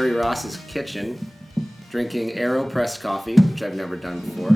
Perry Ross's kitchen, drinking AeroPress coffee, which I've never done before.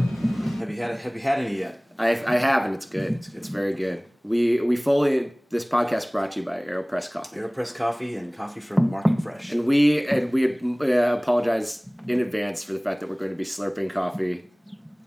Have you had Have you had any yet? I, I have, and it's good. It's, very good. We we fully this podcast brought to you by AeroPress Coffee. AeroPress Coffee and coffee from Market Fresh. And we and we uh, apologize in advance for the fact that we're going to be slurping coffee,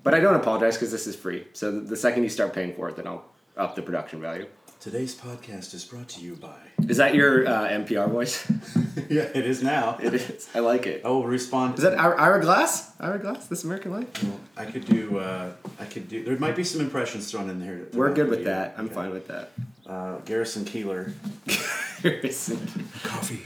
but I don't apologize because this is free. So the second you start paying for it, then I'll up the production value. Today's podcast is brought to you by. Is that your uh, NPR voice? yeah, it is now. It is. I like it. I will respond. Is that Ira, Ira Glass? Ira Glass? This American Life? Well, I could do. Uh, I could do. There might be some impressions thrown in there. We're good with that. I'm fine with that. Uh, Garrison Keillor. Garrison. Coffee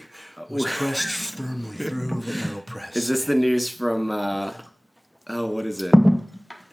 was pressed firmly through the AeroPress. Is this the news from? Uh, oh, what is it?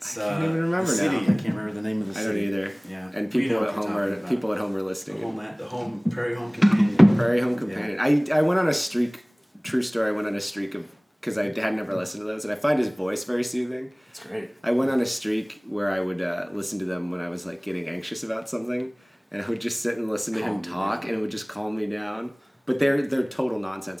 It's, I can't uh, even remember the city. now. I can't remember the name of the city. I city. don't either. Yeah. And people at home you're about. people at home are The listening. home, at, the home Prairie Home Companion. Prairie Home Companion. I, I went on a streak. True story. I went on a streak of because I had never listened to those, and I find his voice very soothing. It's great. I went on a streak where I would uh, listen to them when I was like getting anxious about something, and I would just sit and listen to him Calm you talk, down. and it would just calm me down. But they're they're total nonsense.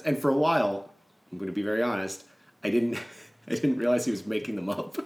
And for a while, I'm going to be very honest, I didn't I didn't realize he was making them up.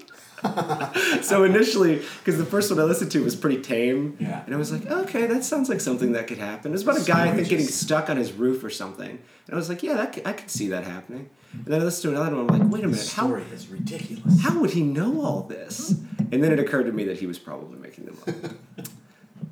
so initially, because the first one I listened to was pretty tame, Yeah. and I was like, okay, that sounds like something that could happen. It was about a guy I think getting stuck on his roof or something, and I was like, yeah, that could, I could see that happening. And then I listened to another one. I'm like, wait a minute, how story is ridiculous. how would he know all this? And then it occurred to me that he was probably making them up.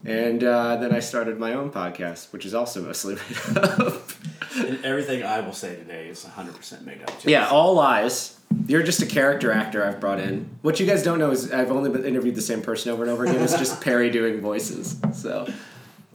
and uh, then I started my own podcast, which is also mostly made up. and everything I will say today is 100% made up. Too. yeah, all lies. You're just a character actor I've brought in. What you guys don't know is I've only been interviewed the same person over and over again. It's just Perry doing voices. So,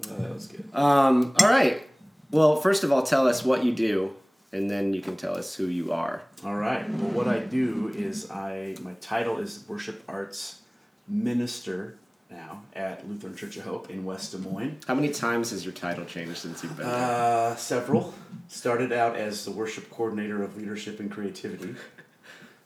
Oh, that was good. um, all right. Well, first of all, tell us what you do, and then you can tell us who you are. All right. Well, what I do is I my title is worship arts minister now at Lutheran Church of Hope in West Des Moines. How many times has your title changed since you've been there? Uh, several. Started out as the worship coordinator of leadership and creativity,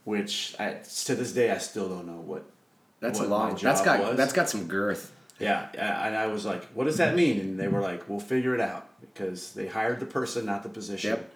which I, to this day I still don't know what. That's what long. my That's got was. that's got some girth. Yeah, and I was like, "What does that mean?" And they were like, "We'll figure it out," because they hired the person, not the position. Yep.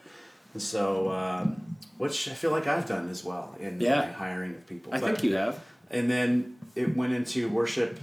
And so, um, which I feel like I've done as well in Yeah. hiring of people. I But- think you have. And then it went into worship.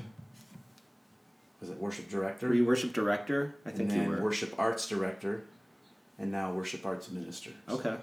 Was it worship director? Were you worship director? I think and you were. worship arts director, and now worship arts minister. Okay.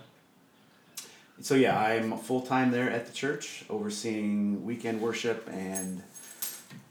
So yeah, I'm full time there at the church, overseeing weekend worship, and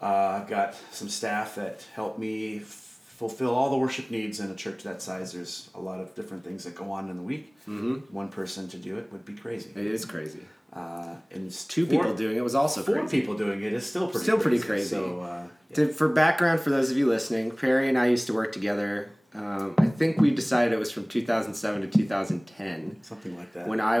uh, I've got some staff that help me f- fulfill all the worship needs in a church that size. There's a lot of different things that go on in the week. Mm-hmm. One person to do it would be crazy. It is crazy. Uh, and it's Two four- people doing it was also Four crazy. people doing it is still pretty Still pretty crazy. crazy. So uh, yeah. To, for background, for those of you listening, Perry and I used to work together. Um, I think we decided it was from 2007 to 2010 something like that. when I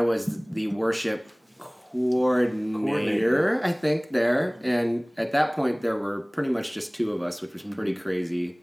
was the worship coordinator, Coordinator. I think, there. And at that point, there were pretty much just two of us, which was Mm-hmm. pretty crazy.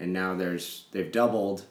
And now there's they've doubled.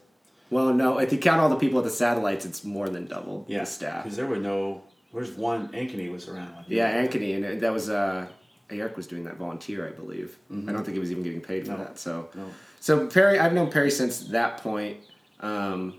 Well, no, if you count all the people at the satellites, it's more than doubled yeah, the staff. because there were no. There's one. Ankeny was around. Like Yeah, Ankeny, and it- that was uh, Eric was doing that volunteer, I believe. I don't think he was even getting paid for Mm-hmm. No. that. So, No. So Perry, I've known Perry since that point, um,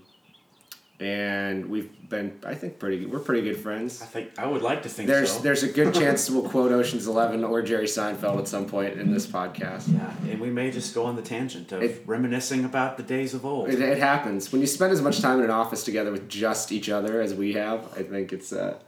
and we've been, I think, pretty. good. We're pretty good friends. I think I would like to think There's so. there's a good chance we'll quote Ocean's Eleven or Jerry Seinfeld at some point in this podcast. Yeah, and we may just go on the tangent of It- reminiscing about the days of old. It, it happens when you spend as much time in an office together with just each other as we have. I think it's uh,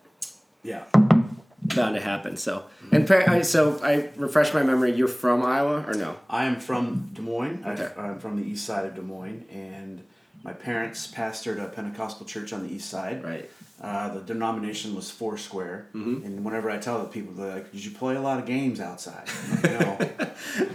yeah, bound to happen. So, and so I refresh my memory. You're from Iowa or no? I am from Des Moines. Okay. I, I'm from the east side of Des Moines, and my parents pastored a Pentecostal church on the east side. Right. Uh, the denomination was Foursquare, Mhm. and whenever I tell the people, they're like, "Did you play a lot of games outside?" Like, no,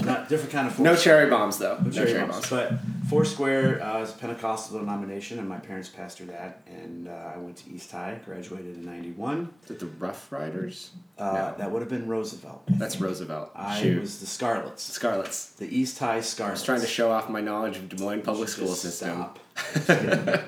not different kind of. No cherry bombs though. No cherry bombs. But Foursquare uh, is a Pentecostal denomination, and my parents pastored that. And uh, I went to East High, graduated in '91. Is it the Rough Riders? Uh, No. That would have been Roosevelt. That's Roosevelt. I Shoot. was the Scarlets, Scarlets. the East High Scarlets. I was trying to show off my knowledge of Des Moines public school system. stop.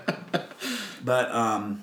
But um,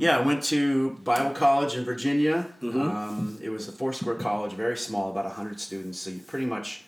yeah, I went to Bible College in Virginia. Mm-hmm. Um, it was a four-square college, very small, about hundred students. So you pretty much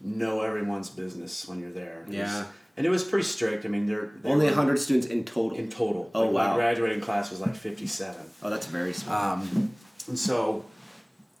know everyone's business when you're there. There's Yeah. and it was pretty strict. I mean, they're, they Only were 100 students in total. in total. Oh, Like, wow. My graduating class was like fifty-seven. oh, that's very small. Um, and so,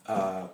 uh,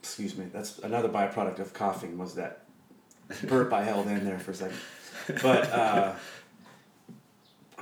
excuse me, that's another byproduct of coughing was that burp I held in there for a second. But uh,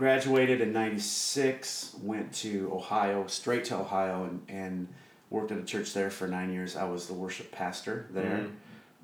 graduated in 96, went to Ohio, straight to Ohio, and, and worked at a church there for nine years. I was the worship pastor there.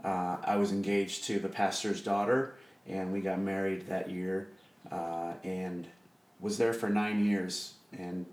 Uh, I was engaged to the pastor's daughter, and we got married that year, uh, and was there for nine years, and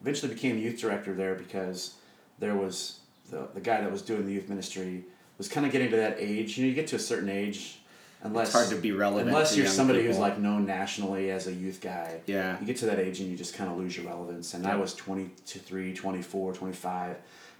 eventually became youth director there because there was the, the guy that was doing the youth ministry was kind of getting to that age. You know, you get to a certain age, unless it's hard to be relevant. unless you're somebody who's like known nationally as a youth guy. Yeah. You get to that age and you just kind of lose your relevance. And I was 23, 24, 25,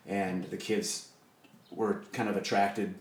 and the kids were kind of attracted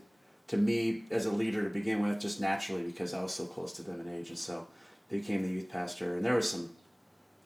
to me as a leader to begin with, just naturally because I was so close to them in age. And so they became the youth pastor. And there was some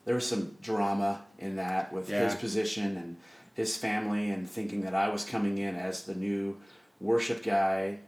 there was some drama in that with his position and his family and thinking that I was coming in as the new worship guy.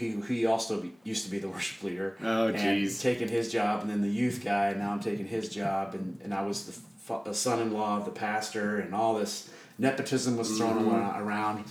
He, he also be, used to be the worship leader. Oh, jeez. Taking his job, and then the youth guy. And now I'm taking his job, and, and I was the, the son-in-law of the pastor, and all this nepotism was thrown Mm-hmm. around.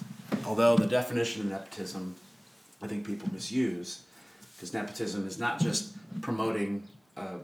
Although the definition of nepotism, I think people misuse, because nepotism is not just promoting a,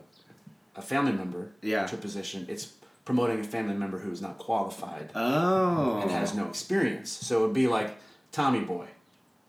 a family member Yeah. to a position; it's promoting a family member who is not qualified Oh. and has no experience. So it would be like Tommy Boy.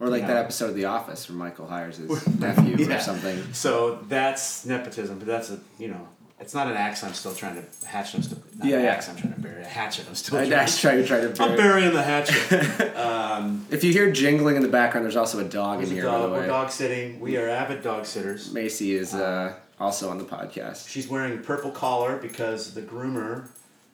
Or like yeah. that episode of The Office where Michael hires his nephew Yeah. or something. So that's nepotism, but that's a you know, it's not an axe I'm still trying to hatch. I'm still not Yeah, an yeah. axe I'm trying to bury. A hatchet I'm still. Trying that's trying to try to. I'm bury- burying the hatchet. um, If you hear jingling in the background, there's also a dog in here. by dog. the We're dog sitting. We are avid dog sitters. Macy is uh, also on the podcast. She's wearing a purple collar because the groomer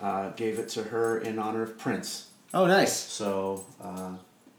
uh, gave it to her in honor of Prince. Oh, nice. So uh,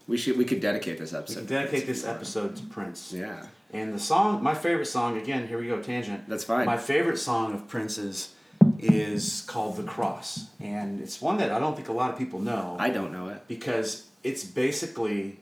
We should we could dedicate this episode. to dedicate this episode to Prince. Yeah, And the song, my favorite song, again, here we go, tangent. that's fine. My favorite song of Prince's is called The Cross. And it's one that I don't think a lot of people know I don't know it. because it's basically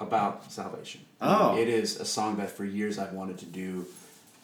about salvation. Oh. It is a song that for years I've wanted to do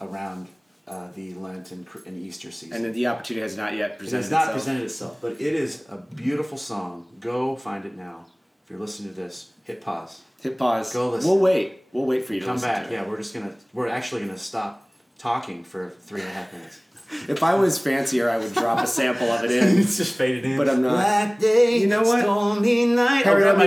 around uh, the Lent and, and Easter season. And the opportunity has not yet it presented has not itself. presented itself, but it is a beautiful song. Go find it now. If you're listening to this, hit pause. Hit pause. Go listen. We'll wait. We'll wait for you to Come back. Yeah, we're just gonna. We're actually gonna stop talking for three and a half minutes. If I was fancier, I would drop a sample of it in. it's just faded in. But I'm not. Black day, You know what? stormy night. I'll grab my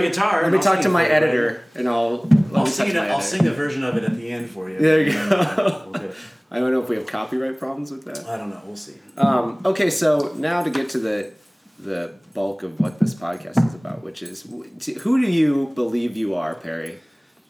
guitar. Let me talk to my editor, and I'll. I'll sing touch it. my I'll sing a version of it at the end for you. There you go. uh, we'll do it. I don't know if we have copyright problems with that. I don't know. We'll see. Um, okay, so now to get to the the bulk of what this podcast is about, which is who do you believe you are, Perry?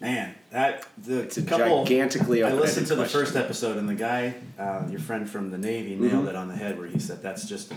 Man, that the It's a couple. gigantically I listened to the first episode, and the guy, uh, your friend from the Navy, nailed Mhm. it on the head. Where he said that's just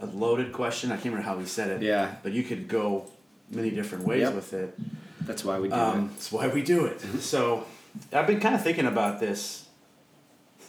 a loaded question. I can't remember how he said it. Yeah, But you could go many different ways Yep. with it. that's why we do Um, that's why we do it. So, I've been kind of thinking about this.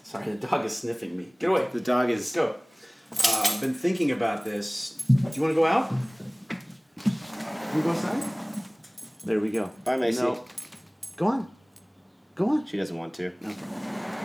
Sorry, the dog is sniffing me. Get away. The dog is. go. Uh, I've been thinking about this. Do you want to go out? Can we go outside? There we go. Bye, Macy. No. Go on. Go on. She doesn't want to. Okay.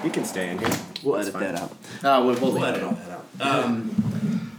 You can stay in here. We'll That's edit fine. that out. Oh, we'll, we'll We'll edit all that out. Um,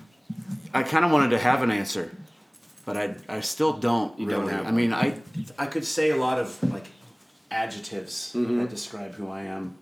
I kind of wanted to have an answer, but I, I still don't You really. don't have I mean, I I could say a lot of like adjectives Mhm. that describe who I am.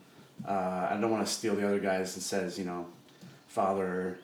Uh, I don't want to steal the other guys and says you know, father,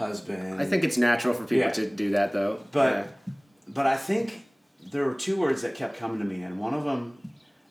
husband. I think it's natural for people Yeah. to do that, though. But but I think there were two words that kept coming to me, and one of them,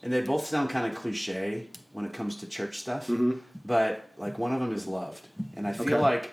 and they both sound kind of cliche when it comes to church stuff. Mhm. But like one of them is loved, and I feel Okay. like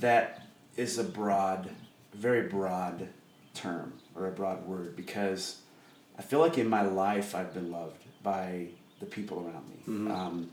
that is a broad, very broad term or a broad word because I feel like in my life I've been loved by the people around me. Mhm. Um,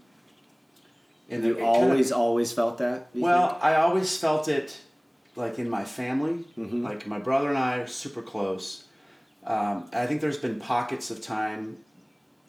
and you it kinda- always, always felt that. well, I always felt it like in my family. Mhm. Like my brother and I are super close. Um, I think there's been pockets of time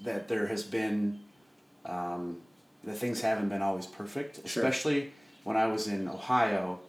that there has been um, that things haven't been always perfect. Sure. Especially when I was in Ohio,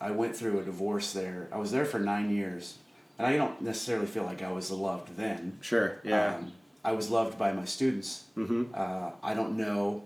I went through a divorce there. I was there for nine years, and I don't necessarily feel like I was loved then. Sure. Yeah. Um, I was loved by my students. Mm-hmm. Uh, I don't know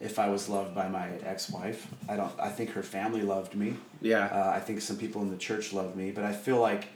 if I was loved by my ex-wife. I don't. I think her family loved me. Yeah. Uh, I think some people in the church loved me, but I feel like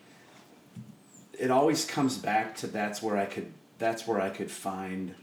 it always comes back to that's where I could that's where I could find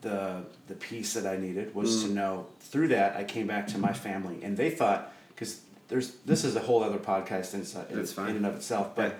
the the peace that I needed was to know through that I came back to my family and they thought because there's this is a whole other podcast in, fine. in and of itself but Yeah.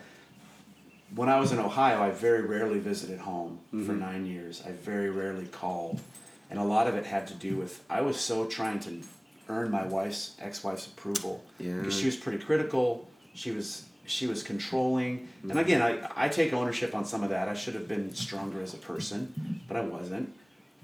when I was in Ohio I very rarely visited home for Mm-hmm. nine years I very rarely called and a lot of it had to do with I was so trying to earn my wife's ex-wife's approval. Yeah. because she was pretty critical. She was she was controlling. Mm-hmm. and again I, I take ownership on some of that. I should have been stronger as a person but i wasn't.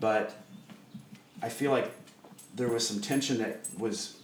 But i feel like there was some tension that was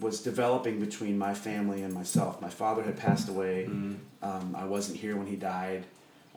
was developing between my family and myself. My father had passed away. Mm-hmm. um, i wasn't here when he died.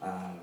Uh,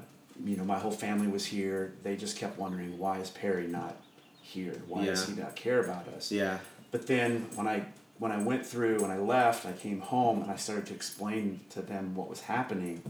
you know my whole family was here they just kept wondering why is perry not here why does he not care about us Yeah. but then when I when I went through when I left, I came home and I started to explain to them what was happening.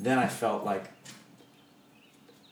Then I felt like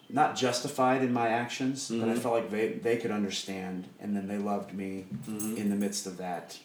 not justified in my actions, but I Mhm. felt like they, they could understand and then they loved me Mhm. in the midst of that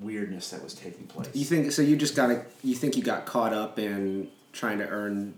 weirdness that was taking place. You think so? You just got. You think you got caught up in trying to earn.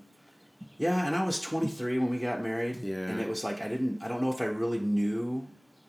Yeah, and I was 23 when we got married. Yeah. And it was like I didn't I don't know if I really knew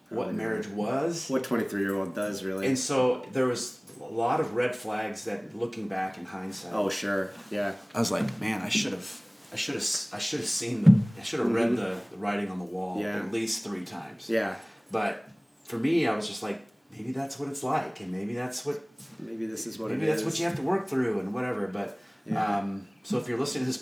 what Probably not. marriage was. What twenty three year old does really? And so there was a lot of red flags that looking back in hindsight. oh sure. Yeah. I was like, man, I should have, I should have, I should have seen the, I should have read Mhm. the, the writing on the wall Yeah. at least three times. Yeah. But for me, I was just like, maybe that's what it's like, and maybe that's what, Maybe this is what maybe that's is. what you have to work through, and whatever. But Yeah. um, so if you're listening to this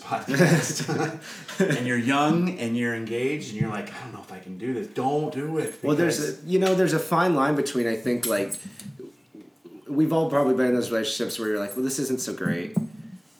podcast and you're young and you're engaged and you're like, I don't know if I can do this, don't do it. Well, there's a, you know there's a fine line between I think like we've all probably been in those relationships where you're like, well, this isn't so great.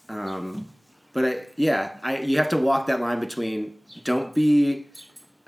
Um, but I, yeah, I you have to walk that line between don't be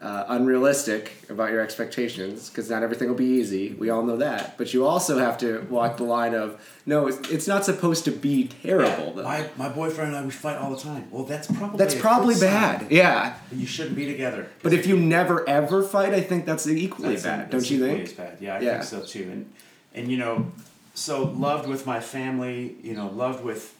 uh, unrealistic about your expectations because not everything will be easy. We all know that. But you also have to walk the line of no, it's, it's not supposed to be terrible. though. my, my boyfriend and I we fight all the time. Well, that's probably That's probably sign. bad. Yeah. You shouldn't be together. But if you never ever fight, I think that's equally That's- bad, don't you think? as bad. Yeah, I Yeah. think so too. And and you know, so loved with my family. You know, loved with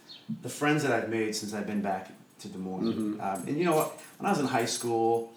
the friends that I've made since I've been back to Des Moines. Mm-hmm. Um, and you know what? When I was in high school,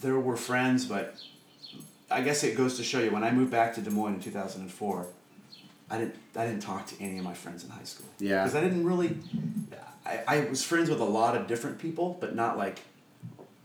there were friends, but I guess it goes to show you when I moved back to Des Moines in two thousand and four. I didn't. I didn't talk to any of my friends in high school. Yeah. Because I didn't really. I, I was friends with a lot of different people, but not like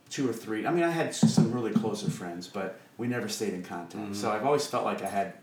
two or three. I mean, I had some really closer friends, but we never stayed in contact. So I've always felt like I had,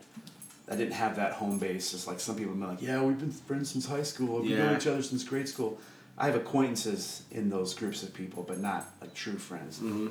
I didn't have that home base. It's like some people have been like, yeah, we've been friends since high school. We've known each other since grade school. I have acquaintances in those groups of people, but not like true friends. Mm-hmm.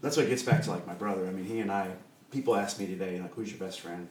That's what gets back to like my brother. I mean, he and I. People ask me today, like, who's your best friend?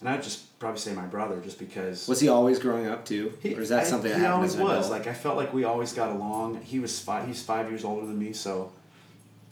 And I'd just probably say my brother, just because. Was he always growing up too, or is that I- something that he always as was like I felt like we always got along. He was five. He's five years older than me, so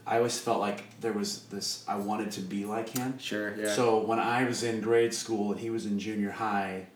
I always felt like there was this. I wanted to be like him. Sure. Yeah. So when I was in grade school and he was in junior high,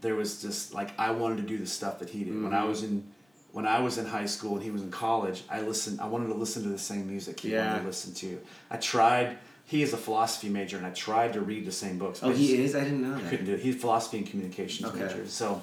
there was just like I wanted to do the stuff that he did. When I Mhm. was in when I was in high school and he was in college, I listened. I wanted to listen to the same music he wanted Yeah. to listen to. I tried. He is a philosophy major, and I tried to read the same books. oh, he just- is. I didn't know I that. couldn't do it. He's philosophy and communications Okay. major. So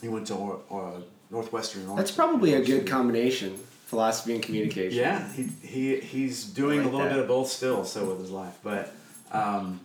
he went to or, or Northwestern. That's probably a good combination: philosophy and communication. Yeah, he, he he's doing like a little that. bit of both still. So with his life, but um,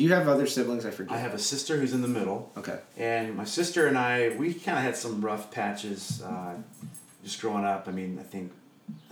Do you have other siblings? I forget. I have a sister who's in the middle, Okay. and my sister and I we kind of had some rough patches uh, just growing up. I mean, I think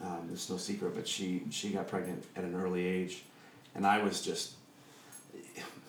um, it's no secret, but she she got pregnant at an early age, and I was just.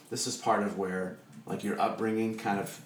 This is part of where like your upbringing kind of.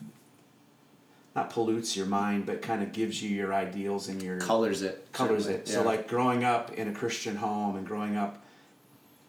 Not pollutes your mind, but kind of gives you your ideals and your Colors it. colors certainly. it. So Yeah. like growing up in a Christian home and growing up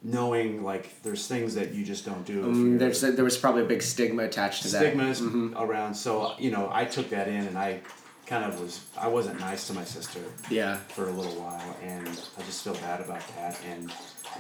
knowing like there's things that you just don't do. if Um, you're- there was probably a big stigma attached to that. stigmas Mhm. around. So you know, I took that in and I kind of was I wasn't nice to my sister Yeah. for a little while, and I just feel bad about that. And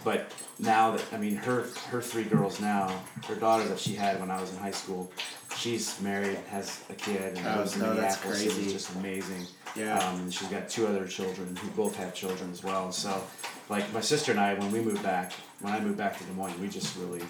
but now that I mean her her three girls now, her daughter that she had when I was in high school, she's married, has a kid, and Oh, lives in no, that's Minneapolis. and crazy. It's just amazing. Yeah. Um, and she's got two other children who both have children as well. So, like my sister and I, when we moved back, when I moved back to Des Moines, we just really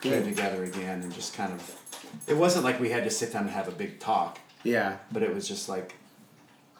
came together again and just kind of. It wasn't like we had to sit down and have a big talk, Yeah. but it was just like,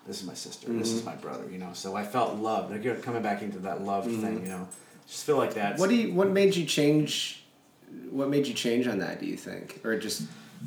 this is my sister, this Mm-hmm. is my brother, you know. So I felt loved. Like you're coming back into that love thing, you know. Just feel like that. Mm-hmm. What do you? What made you change? What made you change on that? Do you think, or just?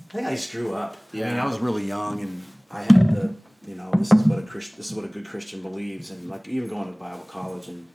I think I just grew up. I mean, I was really young, and I had the, you know, this is what a Christ, this is what a good Christian believes, and like even going to Bible college, and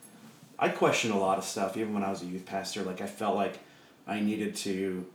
I questioned a lot of stuff. Even when I was a youth pastor, like I felt like I needed to.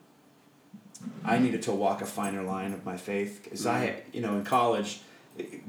I needed to walk a finer line of my faith because I, you know, in college,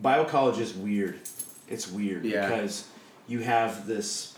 Bible college is weird. It's weird Yeah. because you have this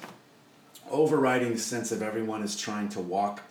overriding sense of everyone is trying to walk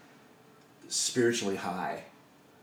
spiritually high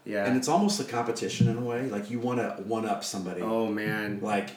Yeah. and it's almost a competition in a way. Like you want to one up somebody. oh man. Like,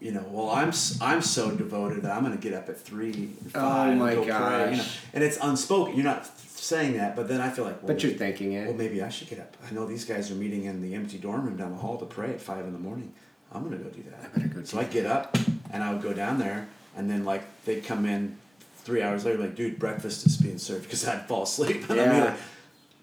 you know, well, I'm I'm so devoted that I'm going to get up at three, Oh five, my and go pray. You know, gosh. and it's unspoken. You're not saying that, but then I feel like, well, But you're thinking it. well, maybe I should get up. I know these guys are meeting in the empty dorm room down the hall to pray at five in the morning. I'm gonna go do that. I better go so I get up and I would go down there, and then like they'd come in three hours later, like, dude, breakfast is being served because I'd fall asleep, and I'd be Yeah. like,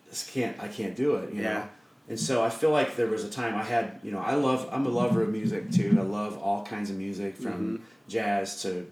this can't, I can't do it, you Yeah. know. And so I feel like there was a time I had, you know, I love, I'm a lover of music too. I love all kinds of music from Mm-hmm. jazz to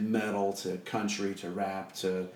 metal to country to rap to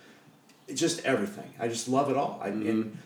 just everything. I just love it all. I, Mm-hmm. and,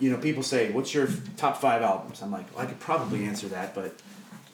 you know, people say, "What's your top five albums?" I'm like, well, I could probably answer that, but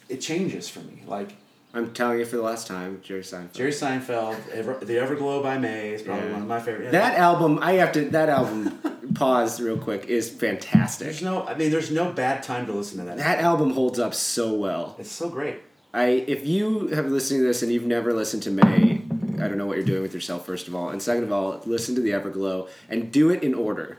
it changes for me. Like I'm telling you for the last time, Jerry Seinfeld. Jerry Seinfeld, Ever, "The Everglow" by Mae is probably Yeah. one of my favorite. That album, I have to. That album, pause real quick, is fantastic. there's no, I mean, there's no bad time to listen to that. That album holds up so well. It's so great. I if you have listened to this and you've never listened to Mae, I don't know what you're doing with yourself. First of all, and second of all, listen to the Everglow and do it in order.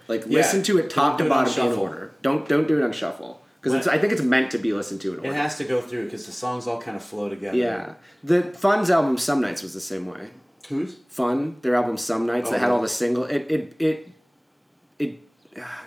Like Yeah. listen to it top Don't to do it on bottom in order. Don't don't do it on shuffle because I think it's meant to be listened to in order. It has to go through because the songs all kind of flow together. yeah, the Fun's album Some Nights was the same way. Who's? Fun, their album Some Nights that Oh, had all the single. It it it.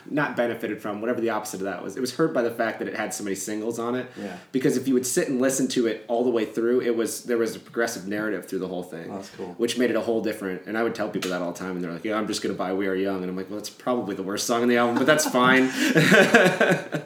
Not benefited from whatever the opposite of that was. It was hurt by the fact that it had so many singles on it. Yeah. Because if you would sit and listen to it all the way through, it was there was a progressive narrative through the whole thing. Oh, that's cool. Which made it a whole different. And I would tell people that all the time, and they're like, "Yeah, I'm just gonna buy We Are Young," and I'm like, "Well, it's probably the worst song on the album, but that's fine."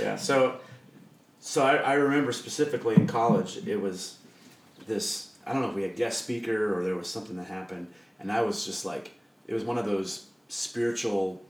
Yeah. So, so I, I remember specifically in college, it was this. I don't know if we had guest speaker or there was something that happened, and I was just like, it was one of those spiritual.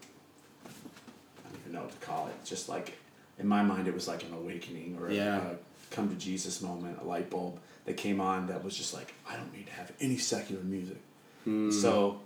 I don't even know what to call it. Just like in my mind, it was like an awakening or Yeah. a, a come to Jesus moment, a light bulb that came on that was just like, I don't need to have any secular music. So,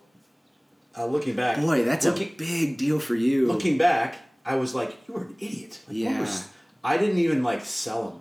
uh, looking back. Boy, that's looking, a big deal for you. looking back, I was like, "You were an idiot." Like, Yeah. was- I didn't even like sell them.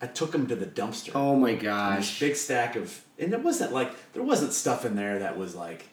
I took them to the dumpster. oh my gosh. big stack of, and it wasn't like there wasn't stuff in there that was like,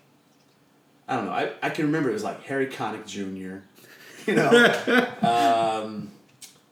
I don't know. I, I can remember it was like Harry Connick Jr. You know, um,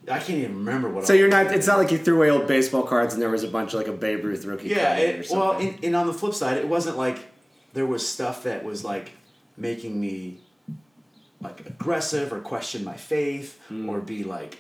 I can't even remember what. So all- you're not. It's not like you threw away old baseball cards and there was a bunch of like a Babe Ruth rookie. Yeah, card it well, and, and on the flip side, it wasn't like there was stuff that was like making me like aggressive or question my faith Hmm. or be like,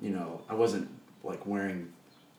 you know, I wasn't like wearing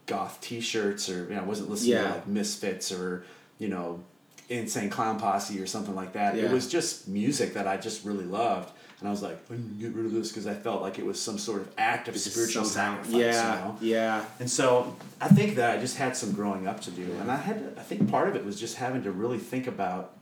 goth T-shirts or you know, I wasn't listening Yeah. to like Misfits or you know, Insane Clown Posse or something like that. It was just music that I just really loved. And I was like, I'm gonna get rid of this because I felt like it was some sort of act of Just spiritual sacrifice. Yeah, You know? yeah. And so I think that I just had some growing up to do, and I had to, I think part of it was just having to really think about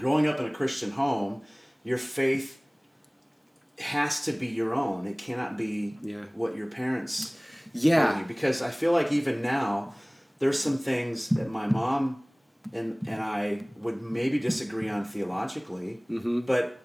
growing up in a Christian home. Your faith has to be your own. It cannot be Yeah. what your parents Yeah. you. Because I feel like even now, there's some things that my mom and and I would maybe disagree on theologically, Mm-hmm. but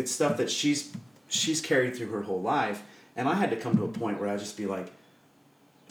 it's stuff that she's she's carried through her whole life, and I had to come to a point where I just be like,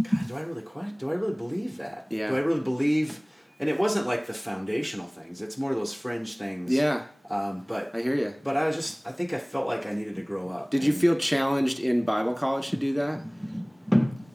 God, do I really? Do I really believe that? Yeah. Do I really believe? And it wasn't like the foundational things. It's more of those fringe things. Yeah. Um, but I hear you. but I was just I think I felt like I needed to grow up. Did you feel challenged in Bible college to do that?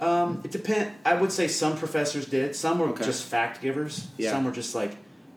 Um, it depend. I would say some professors did. Some were Okay. just fact givers. Yeah. Some were just like,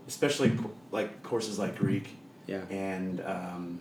especially like courses like Greek Yeah. and um,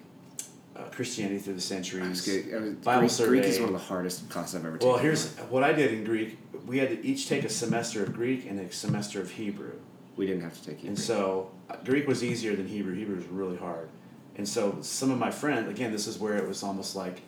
uh, Christianity through the centuries. Good. I Bible Greek, survey. Greek is one of the hardest classes I've ever taken. Well, here's what I did in Greek. We had to each take a semester of Greek and a semester of Hebrew. we didn't have to take And so uh, Greek was easier than Hebrew. Hebrew was really hard. And so some of my friends, again, this is where it was almost like,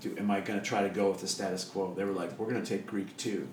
do, am I going to try to go with the status quo? They were like, we're going to take Greek too,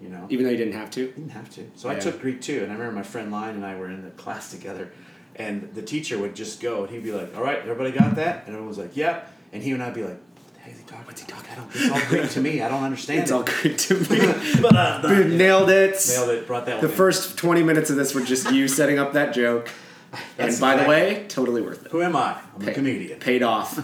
you know? Even though you didn't have to. didn't have to. So I took Greek too, and I remember my friend Lion and I were in the class together, and the teacher would just go, and he'd be like, "All right, everybody got that?" And everyone was like, "Yeah." And he and I'd be like, "What the heck is he talking? What's he talking? I don't. It's all Greek to me. I don't understand It's it." all Greek to me. but uh, Dude, nailed it. nailed it. Brought that The in. first 20 minutes of this were just you setting up that joke. That's and by the way, totally worth it. Who am I? I'm a comedian. Paid off.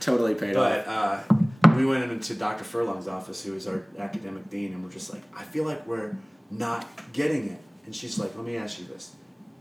totally paid But off. uh, we went into Dr. Furlong's office, who is our academic dean, and we're just like, I feel like we're not getting it. And she's like, Let me ask you this: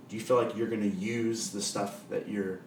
Do you feel like you're going to use the stuff that you're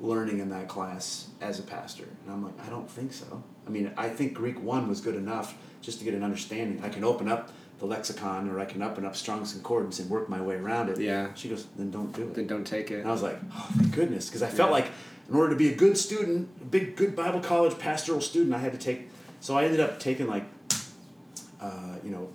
learning in that class as a pastor? And I'm like, I don't think so. I mean, I think Greek one was good enough just to get an understanding. I can open up the lexicon, or I can open up Strong's Concordance and work my way around it. Yeah. She goes, Then don't do it. Then don't take it. And I was like, oh, thank goodness, because I felt like in order to be a good student, a big, good Bible college pastoral student, I had to take. So I ended up taking like, uh, you know,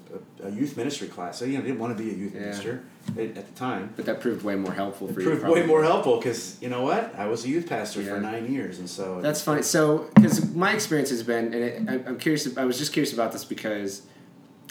a, a youth ministry class. So you know, I didn't want to be a youth Yeah. minister at, at the time. But that proved way more helpful It for proved you. way more helpful because you know what? I was a youth pastor Yeah. for nine years, and so That's funny. So, because my experience has been, and it, I, I'm curious. I was just curious about this because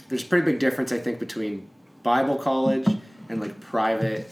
there's a pretty big difference, I think, between Bible college and like private,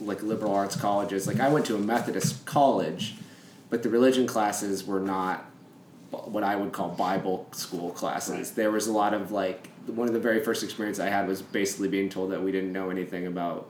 like liberal arts colleges. Like I went to a Methodist college, but the religion classes were not what I would call Bible school classes. Right. There was a lot of like one of the very first experience I had was basically being told that we didn't know anything about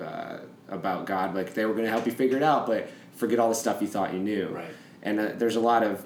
uh, about God. Like they were going to help you figure it out, but forget all the stuff you thought you knew. Right. And uh, there's a lot of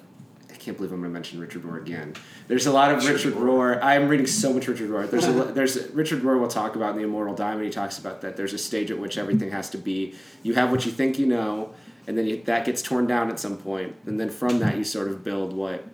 I can't believe I'm going to mention Richard Rohr again. There's a lot of Richard Richard Rohr. I'm reading so much Richard Rohr. There's a, there's Richard Rohr will talk about in the Immortal Diamond. He talks about that. There's a stage at which everything has to be. You have what you think you know, and then you, that gets torn down at some point, and then from that you sort of build what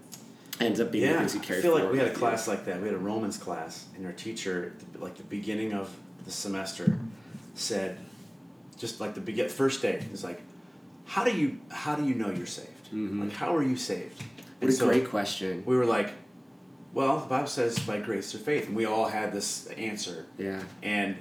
ends up being the yeah, things you I carry feel like we had a class like that. We had a Romans class, and our teacher, like the beginning of the semester, said, just like the begin first day, is like, how do you how do you know you're saved? Mm-hmm. Like, how are you saved? What And a so great question. We were like, well, the Bible says by grace through faith, and we all had this answer, Yeah. and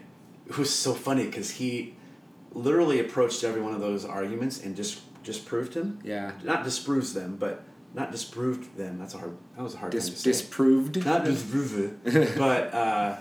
it was so funny because he literally approached every one of those arguments and just disproved him. Yeah. Not disproves them, but not disproved them. That's a hard. That was a hard Dis- thing to say. disproved. not disprove it, but uh,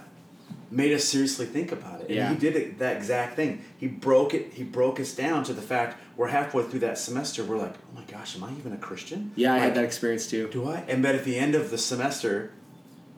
made us seriously think about it. And Yeah. he did it, that exact thing. He broke it. He broke us down to the fact we're halfway through that semester. We're like, oh my gosh, am I even a Christian? Yeah, I had that experience too. Do I? And but at the end of the semester,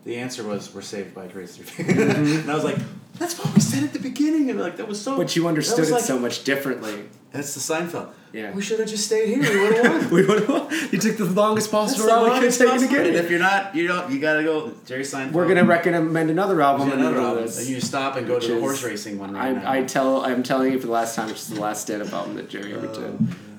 the answer was we're saved by grace through faith. Mm-hmm. and I was like, that's what we said at the beginning. And like that was so. But you understood it like- so much differently. That's the Seinfeld. Yeah. We should have just stayed here. We would have won. we would have. you took the longest possible the route we could longest take to possible- And if you're not, you don't. You gotta go. Jerry Seinfeld. We're gonna recommend another album. Yeah, in another album. this. You stop and go to the is- horse racing one right now. I, I tell I'm telling you for the last time, which is the last stand-up album that Jerry ever did.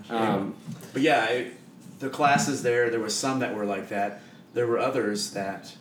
Um, But yeah, I, the classes there, there was some that were like that. There were others that,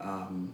um,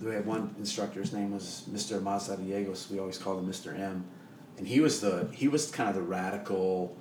we had one instructor. His name was Mr. Mazariegos. We always called him Mr. M, and he was the he was kind of the radical.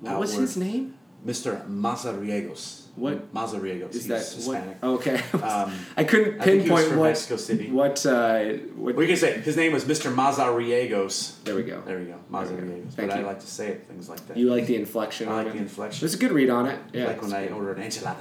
what was his name? Mr. Mazariegos. What- Mazariegos? Is that Hispanic. what? Okay, Um, I couldn't I think he was pinpoint from what Mexico City. what uh, what. We can say his name was Mr. Mazariegos. There we go. There we go, Mazariegos. Thank But I you. like to say it things like that. You like the inflection I like it. the inflection. There's a good read on it. Yeah, like when I order an enchilada.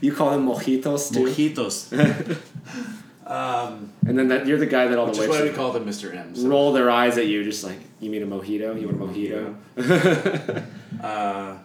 You call them mojitos too, Mojitos. um, and then that you're the guy that all which the is why we call them Mr. M. So, roll their eyes at you, just like you mean a mojito? You want a mojito? uh,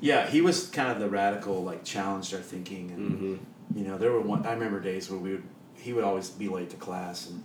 yeah, he was kind of the radical, like challenged our thinking, and Mm-hmm. you know, there were one. I remember days where we would, he would always be late to class, and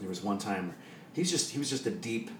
there was one time where he's just he was just a deep,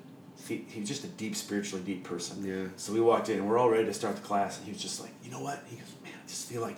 he, he was just a deep spiritually deep person. Yeah. So we walked in, and we're all ready to start the class, and he was just like, you know what? He goes, man, I just feel like.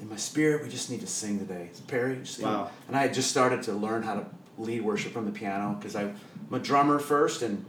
In my spirit, we just need to sing today. So Perry, just you know- Wow. and I had just started to learn how to lead worship from the piano because I'm a drummer first, and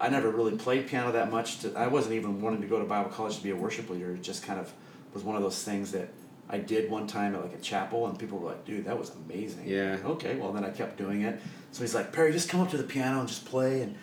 I never really played piano that much. To, I wasn't even wanting to go to Bible college to be a worship leader. It just kind of was one of those things that I did one time at like a chapel, and people were like, "Dude, that was amazing." Yeah. Okay, well then I kept doing it. So he's like, "Perry, just come up to the piano and just play." And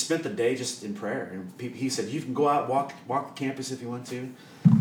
spent the day just in prayer. And he said, "You can go out walk walk the campus if you want to."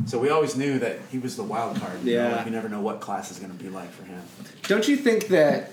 So we always knew that he was the wild card. You know, Yeah. like you never know what class is going to be like for him. Don't you think that?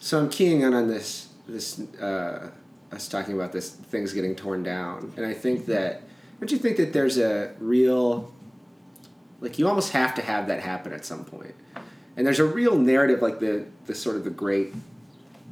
So I'm keying in on this. This uh, us talking about this things getting torn down, and I think that. Don't you think that there's a real, like you almost have to have that happen at some point, and there's a real narrative like the the sort of the great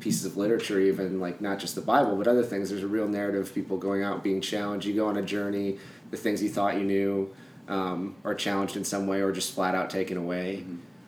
pieces of literature, even like not just the Bible, but other things. There's a real narrative of people going out being challenged. You go on a journey, the things you thought you knew um, are challenged in some way, or just flat out taken away.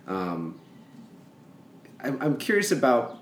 Um, I'm, I'm curious about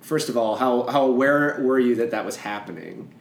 first of all how, how aware were you that that was happening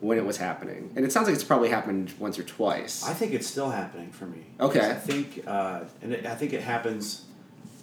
when it was happening and it sounds like it's probably happened once or twice I think it's still happening for me. Okay. I think, uh, and it, I think it happens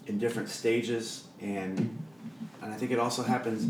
in different stages, and and I think it also happens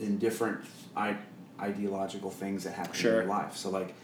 in different I, ideological things that happen Sure. in your life. So like,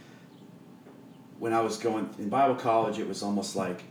when I was going in Bible college, it was almost like,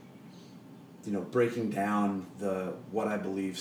you know, breaking down the what I believe,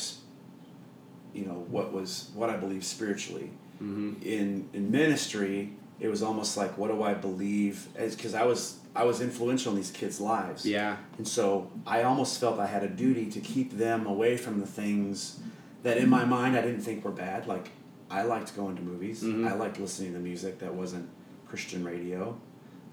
you know, what was what I believe spiritually. mm-hmm. in in ministry it was almost like what do i believe because i was i was influential in these kids lives yeah and so i almost felt i had a duty to keep them away from the things that in my mind i didn't think were bad like i liked going to movies Mhm. i liked listening to music that wasn't christian radio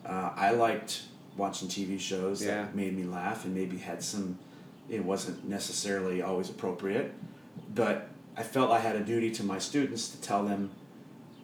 uh, i liked watching tv shows Yeah. that made me laugh and maybe had some it wasn't necessarily always appropriate but I felt I had a duty to my students to tell them,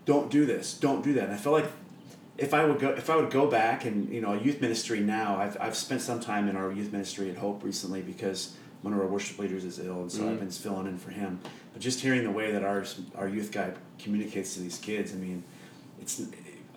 don't do this, don't do that. And I felt like if I would go if I would go back and you know youth ministry now, I've, I've spent some time in our youth ministry at Hope recently because one of our worship leaders is ill, and so I've Mhm. been filling in for him. But just hearing the way that our our youth guy communicates to these kids, I mean, it's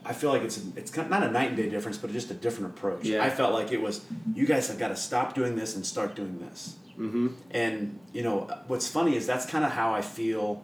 I feel like it's a, it's not a night and day difference, but just a different approach. Yeah. I felt like it was you guys have got to stop doing this and start doing this. mm-hmm. And you know what's funny is that's kind of how I feel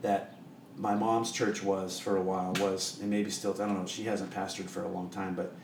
that my mom's church was for a while was and maybe still I don't know she hasn't pastored for a long time but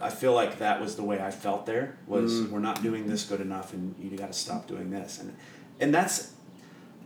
I feel like that was the way I felt there was Mm. we're not doing this good enough and you got to stop doing this and and that's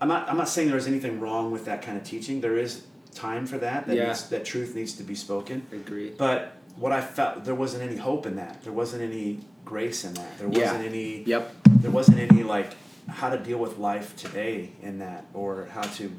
I'm not I'm not saying there's anything wrong with that kind of teaching there is time for that that Yeah. needs, that truth needs to be spoken agree but what I felt there wasn't any hope in that there wasn't any grace in that there wasn't any yep there wasn't any like how to deal with life today in that or how to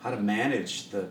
how to manage the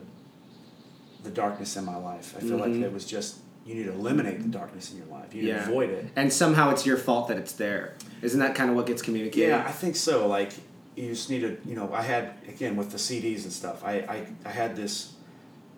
the darkness in my life. I feel like Mhm. it was just you need to eliminate the darkness in your life. You need Yeah. to avoid it. and somehow it's your fault that it's there isn't that kind of what gets communicated Yeah, I think so. Like you just need to, you know, I had again with the CDs and stuff. I I, I had this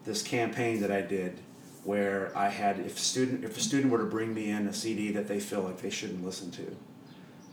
this campaign that I did where I had if student if a student were to bring me in a CD that they feel like they shouldn't listen to,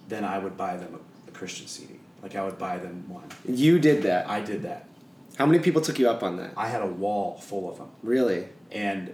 then I would buy them a, a Christian CD. Like I would buy them one. you did that I did that. how many people took you up on that I had a wall full of them, really and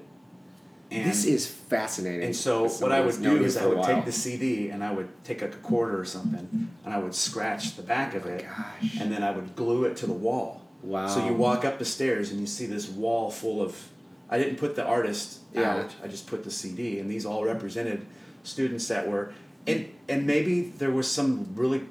this is fascinating and so what I would do is I would take the CD and I would take like a quarter or something and I would scratch the back of oh it, gosh. and then I would glue it to the wall. wow So you walk up the stairs and you see this wall full of. I didn't put the artist Yeah. out. I just put the CD, and these all represented students that were, and and maybe there was some really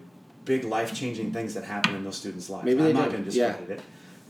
big life changing things that happened in those students' lives. Maybe I'm not going to yeah. it,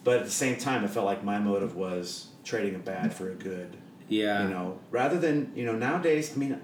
but at the same time, I felt like my motive was trading a bad for a good. Yeah You know, rather than you know nowadays. I mean,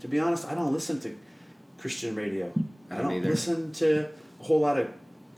to be honest, I don't listen to Christian radio. I I don't don't listen to a whole lot of.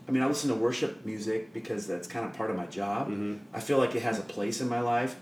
I mean, I listen to worship music because that's kind of part of my job. Mhm. I feel like it has a place in my life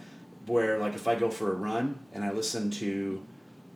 where, like, if I go for a run and I listen to,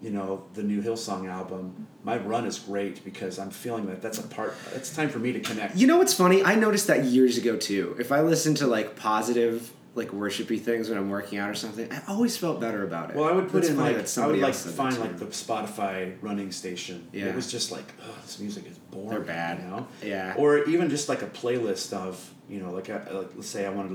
you know, the new Hillsong album, my run is great because I'm feeling that that's a part. It's time for me to connect. You know what's funny? I noticed that years ago too. If I listen to like positive, like worshipy things when I'm working out or something, I always felt better about it. Well, I would put It's in like I would like find like the Spotify running station. Yeah. It was just like, oh, this music is boring. They're bad. You know. Yeah. Or even just like a playlist of you know like, a, like let's say I wanted to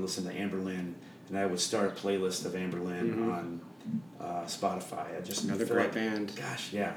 listen to Anberlin and I would start a playlist of Anberlin Mhm. on uh, Spotify. I just Another great like, band. Gosh, yeah,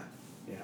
yeah.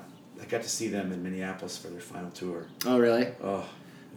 I got to see them in Minneapolis for their final tour. Oh really? Oh,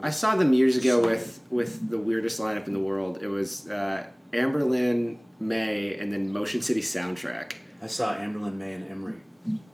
I saw them years ago with with the weirdest lineup in the world. It was uh, Amber Lynn, Mae, and then Motion City Soundtrack. I saw Amber Lynn, Mae, and Emery.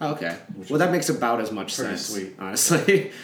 Oh, okay. Which Well, that makes about as much sense, sweet. honestly.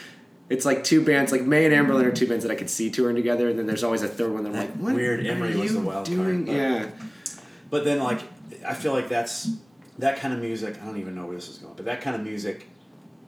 It's like two bands, like Mae and Anberlin are two bands that I could see touring together, and then there's always a third one that I'm That like, what weird Emery was the wild card, doing? but- yeah, But then, like, I feel like that's that kind of music. I don't even know where this is going, but that kind of music,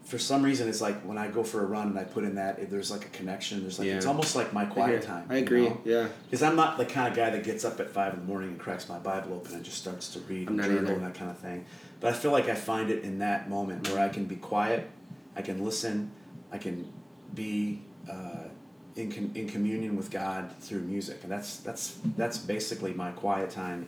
for some reason, it's like when I go for a run and I put in that, there's like a connection. There's like it's almost like my I, quiet agree. time. I you agree. know? Yeah, Because I'm not the kind of guy that gets up at five in the morning and cracks my Bible open and just starts to read I'm and journal either. and that kind of thing. But I feel like I find it in that moment where I can be quiet, I can listen, I can be uh, in com- in communion with God through music, and that's that's that's basically my quiet time.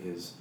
Is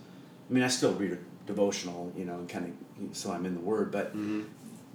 I mean I still read a devotional, you know, and kind of so I'm in the Word, but Mm-hmm.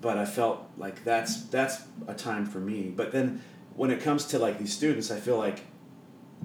But I felt like that's that's a time for me. But then when it comes to like these students, I feel like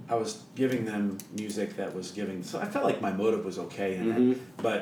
I was giving them music that was giving. So I felt like my motive was okay in Mhm. it. But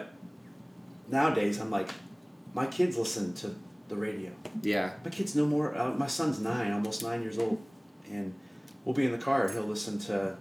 nowadays, I'm like, my kids listen to the radio. yeah, My kids know more. Uh, my son's nine, almost nine years old, and we'll be in the car and he'll listen to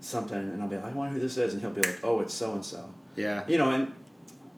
something, and I'll be like, I wonder who this is, and he'll be like, Oh, it's so and so. yeah, You know, and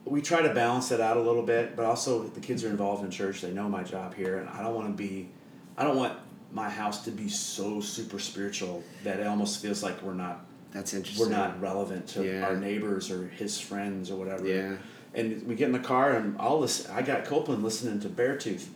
we try to balance it out a little bit, but also the kids are involved in church. They know my job here, and I don't want to be, I don't want my house to be so super spiritual that it almost feels like we're not that's interesting. we're not relevant to Yeah. our neighbors or his friends or whatever. Yeah. And we get in the car and all this. I got Copeland listening to Beartooth,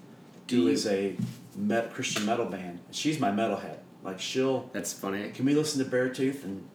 Do who is a met, Christian metal band. She's my metalhead. Like she'll, That's funny. can we listen to Beartooth? And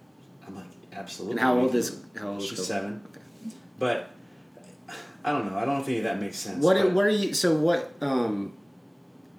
I'm like, absolutely. And how old is how old She's Copeland? seven. Okay. But I don't know. I don't know if any of that makes sense. What but- what are you? So what? Um,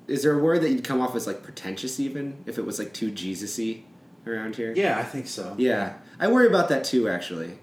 is there a word that you'd come off as like pretentious even if it was like too Jesusy around here? Yeah, I think so. Yeah, I worry about that too actually.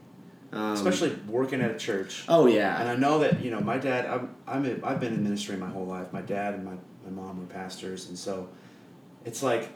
Um, Especially working at a church. Oh yeah. And. I know that you know my dad. I'm, I'm a, I've been in ministry my whole life. My dad and my, my mom were pastors, and so it's like,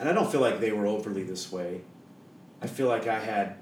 and I don't feel like they were overly this way. I feel like I had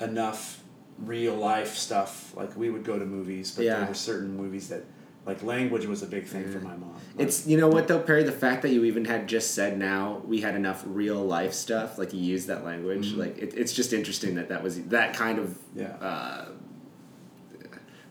enough real life stuff. Like we would go to movies, but Yeah. there were certain movies that, like language was a big thing for my mom. It's you know what though Perry the fact that you even had just said now we had enough real life stuff like you used that language Mhm. like it, it's just interesting that that was that kind of yeah. uh,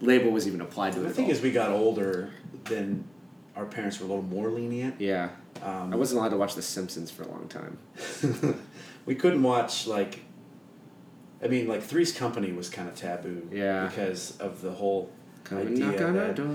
label was even applied to it. I think all. as we got older, then our parents were a little more lenient. yeah Um, I wasn't allowed to watch The Simpsons for a long time. we couldn't watch like I mean like Three's Company was kind of taboo Yeah. because of the whole Come idea knock on that door.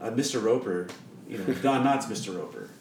uh, Mr. Roper you know Don Knotts Mr. Roper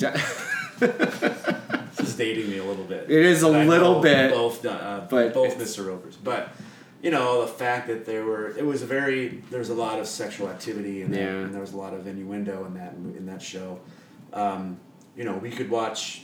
this is dating me a little bit It is a little bit, both uh, but both Mr. Ropers but you know the fact that there were it was a very there was a lot of sexual activity and, Yeah. and there was a lot of innuendo in that in that show um, you know we could watch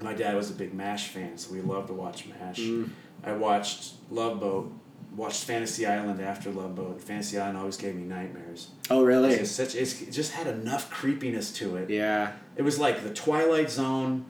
my dad was a big MASH fan, so we loved to watch MASH. Mm. I watched Love Boat, watched Fantasy Island after Love Boat. Fantasy Island always gave me nightmares. Oh really? It's such it's, it just had enough creepiness to it. Yeah. It was like the Twilight Zone,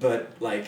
but like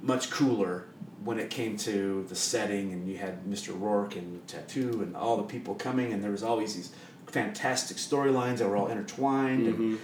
much cooler when it came to the setting, and you had Mr. Roarke and Tattoo and all the people coming, and there was always these fantastic storylines that were all intertwined, and Mhm.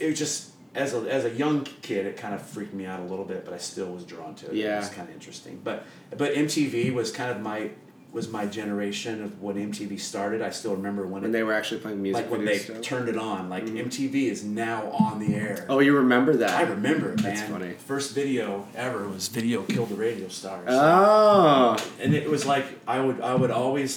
it was just as a as a young kid, it kind of freaked me out a little bit, but I still was drawn to it. Yeah. it was kind of interesting. But but MTV was kind of my was my generation of when MTV started. I still remember when, When it, they were actually playing music. like when they stuff. turned it on. Like Mhm. MTV is now on the air. Oh, you remember that? I remember, it, That's man. funny. First video ever was "Video Killed the Radio Stars," Oh. and it was like I would I would always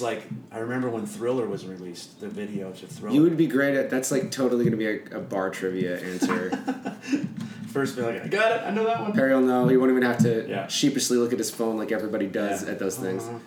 like I remember when Thriller was released, the video to Thriller. You would be great at. That's like totally gonna be a, a bar trivia answer. First, be like, I got it, I know that one. Perry will know. He won't even have to Yeah. sheepishly look at his phone like everybody does Yeah. at those things. Uh-huh.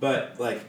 But like,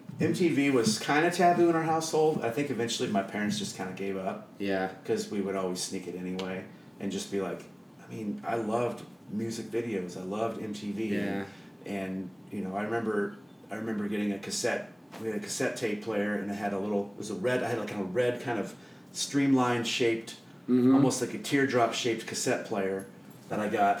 MTV was kind of taboo in our household. I think eventually my parents just kind of gave up Yeah. because we would always sneak it anyway and just be like, I mean, I loved music videos. I loved MTV. Yeah. And you know, I remember, I remember getting a cassette. We had a cassette tape player, and it had a little. It was a red. I had like a red kind of streamlined shaped, Mhm. almost like a teardrop shaped cassette player that I got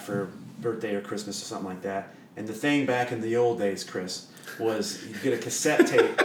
for birthday or Christmas or something like that. And the thing back in the old days, Chris, was you get a cassette tape.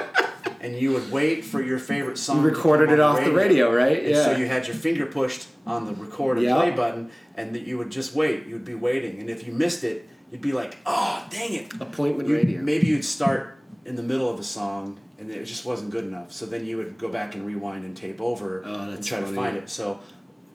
And you would wait for your favorite song. You recorded it off the radio, right? and Yeah. so you had your finger pushed on the record and Yep. play button, and that you would just wait. You would be waiting, and if you missed it, you'd be like, "Oh, dang it!" Appointment You- radio. Maybe you'd start in the middle of a song, and it just wasn't good enough. So then you would go back and rewind and tape over Oh, and try to find it. So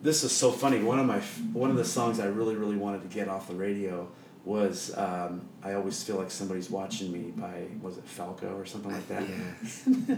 this is so funny. One of my one of the songs I really really wanted to get off the radio was um, I always feel like somebody's watching me by was it Falco or something like that. Yeah.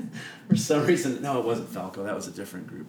For some reason, no, it wasn't Falco. That was a different group.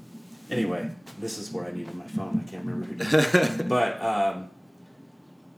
Anyway, this is where I needed my phone. I can't remember who did. it. but um,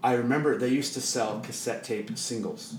I remember they used to sell cassette tape singles.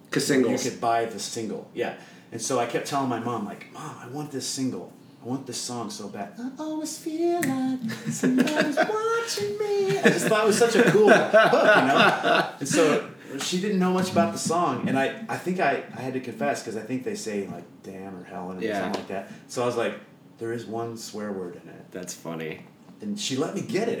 Cause You could buy the single, yeah. And so I kept telling my mom, like, Mom, I want this single. I want this song so bad. I always feel like somebody's watching me. I just thought it was such a cool hook, you know. And so she didn't know much about the song, and I, I think I, I had to confess because I think they say like "damn" or "hell" and Yeah. something like that. So I was like, there is one swear word in it, That's funny. and she let me get it,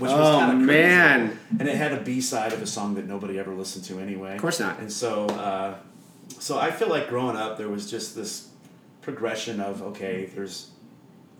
which was Oh kind of crazy. man. and it had a B side of a song that nobody ever listened to anyway. Of course not. And so, uh, so I feel like growing up, there was just this progression of okay, there's,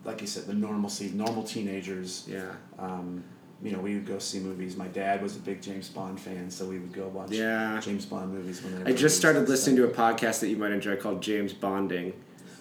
like you said, the normalcy, normal teenagers. Yeah. Um, you know, we would go see movies. My dad was a big James Bond fan, so we would go watch Yeah. James Bond movies when. I just started listening to a podcast that you might enjoy called James Bonding,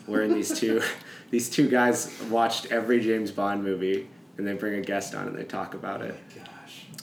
wherein these two these two guys watched every James Bond movie and they bring a guest on and they talk about it.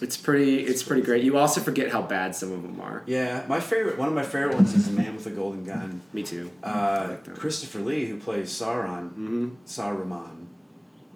It's pretty it's pretty great. You also forget how bad some of them are. Yeah, my favorite, one of my favorite ones is The Man with a Golden Gun. Me too. Uh, like. Christopher Lee, who plays Sauron, Mm-hmm. Saruman.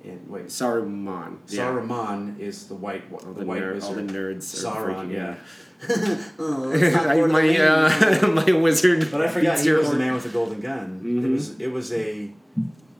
In, wait, Saruman. Yeah. Saruman is the white. All the, the, white ner- wizard. all the nerds Sauron, yeah. oh, I- my uh, my wizard. but I forgot he was the man with the golden gun. It Mhm. was it was a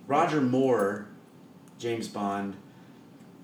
Roger Moore, James Bond.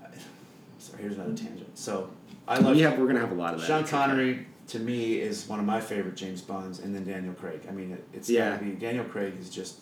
Sorry, here's another tangent. So I love We have we're gonna have a lot of that. Sean Connery. To me, is one of my favorite James Bonds, and then Daniel Craig. I mean, it, it's Yeah. be Daniel Craig has just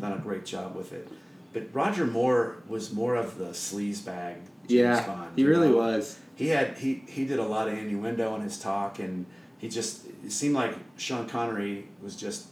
done a great job with it. But Roger Moore was more of the sleaze bag. James Yeah, Bond, he really know? was. he had he he did a lot of innuendo in his talk and he just it seemed like Sean Connery was just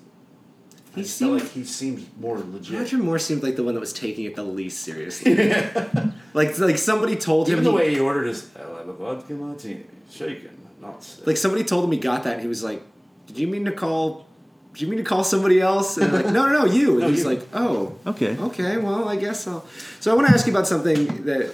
He I seemed- like he seemed more legit. Roger Moore seemed like the one that was taking it the least seriously. like like somebody told him Even the he- way he ordered his "I'll have a vodka martini, shaken, not stirred." like somebody told him he got that and he was like, Did you mean to call did you mean to call somebody else? And like, no, no, no, you. And No, he's you. like, oh, okay. okay, well, I guess I'll. So I want to ask you about something that,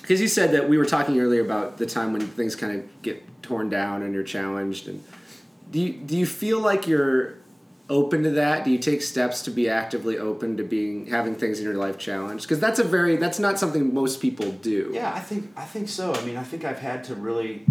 because you said that we were talking earlier about the time when things kind of get torn down and you're challenged. And do you, do you feel like you're open to that? Do you take steps to be actively open to being having things in your life challenged? Because that's a very that's not something most people do. Yeah, I think I think so. I mean, I think I've had to really,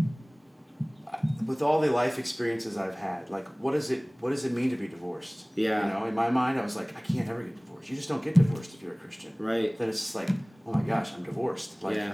with all the life experiences I've had, like what does it what does it mean to be divorced? Yeah. You know, in my mind, I was like, I can't ever get divorced. You just don't get divorced if you're a Christian. Right. Then it's just like, oh my gosh, I'm divorced. Like yeah.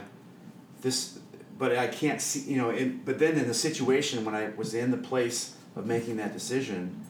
this, but I can't see. You know, in, but then in the situation when I was in the place of making that decision,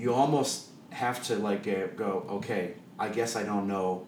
you almost have to like uh, go, okay, I guess I don't know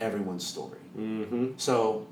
everyone's story. Mm-hmm. So,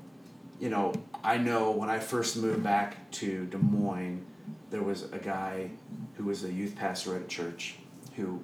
you know, I know when I first moved back to Des Moines, there was a guy who was a youth pastor at a church who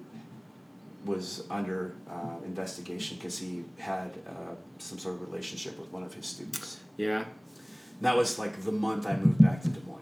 was under uh, investigation because he had uh, some sort of relationship with one of his students. Yeah. And that was like the month I moved back to Des Moines.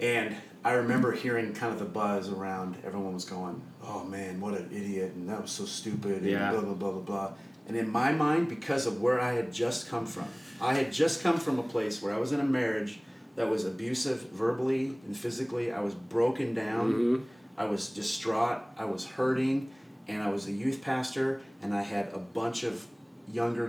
And I remember hearing kind of the buzz around. Everyone was going, "Oh man, what an idiot!" and that was so stupid. And Yeah. blah blah blah blah blah. And in my mind, because of where I had just come from, I had just come from a place where I was in a marriage that was abusive verbally and physically. I was broken down. Mhm. I was distraught. I was hurting, and I was a youth pastor, and I had a bunch of younger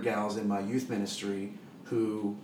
gals in my youth ministry who,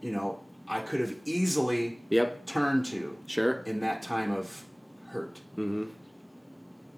you know, I could have easily Yep. turned to Sure. in that time of hurt. Mm-hmm.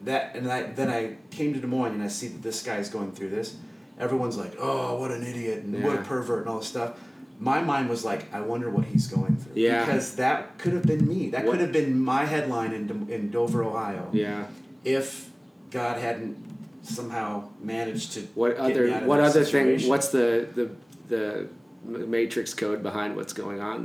That and I then I came to Des Moines and I see that this guy's going through this. Everyone's like, "Oh, what an idiot and what a pervert and all this stuff." My mind was like, "I wonder what he's going through." Yeah. Because that could have been me. That What- could have been my headline in in Dover, Ohio. Yeah. If God hadn't somehow managed to What other what other thing? What's the the the matrix code behind what's going on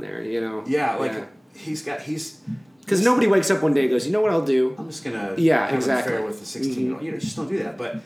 there? You know. yeah, like he's got he's Because nobody wakes up one day and goes, you know what I'll do? I'm just gonna Yeah, have exactly. an with the 16 year old. You know, just don't do that. But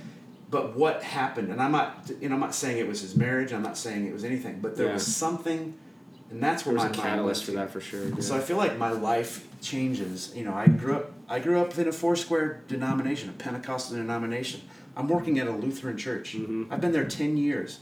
but what happened? And I'm not you know I'm not saying it was his marriage. I'm not saying it was anything. But there Yeah. was something, and that's where There's my a catalyst for that for sure. yeah. So I feel like my life changes. You know, I grew up I grew up in a Foursquare denomination, a Pentecostal denomination. I'm working at a Lutheran church. Mhm. I've been there ten years.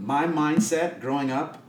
My mindset growing up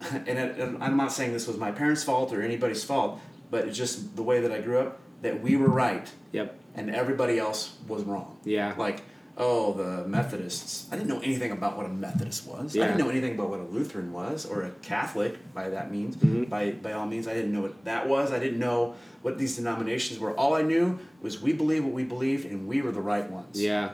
and, it, I'm not saying this was my parents' fault or anybody's fault, but it's just the way that I grew up that we were right Yep. and everybody else was wrong. Yeah. Like, oh, the Methodists. I didn't know anything about what a Methodist was. Yeah. I didn't know anything about what a Lutheran was or a Catholic by that means. Mm-hmm. By by all means, I didn't know what that was. I didn't know what these denominations were. All I knew was we believe what we believed and we were the right ones. Yeah.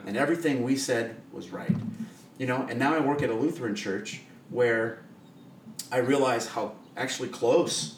And everything we said was right. You know, and now I work at a Lutheran church where I realize how actually close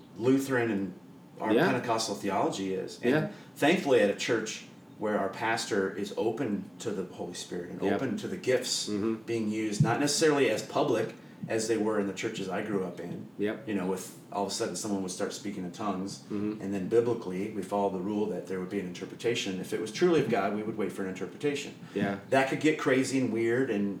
Lutheran and our Yeah. Pentecostal theology is. And Yeah. thankfully at a church where our pastor is open to the Holy Spirit and Yep. open to the gifts Mhm. being used, not necessarily as public as they were in the churches I grew up in. Yep. You know, with all of a sudden someone would start speaking in tongues, Mhm. and then biblically we follow the rule that there would be an interpretation. If it was truly of God, we would wait for an interpretation. Yeah. That could get crazy and weird, and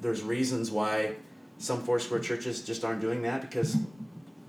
there's reasons why some Foursquare churches just aren't doing that because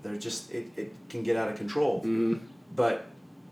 they're just it, it can get out of control. Mhm. But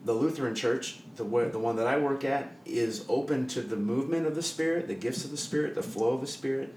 the Lutheran Church, the the one that I work at, is open to the movement of the Spirit, the gifts of the Spirit, the flow of the Spirit.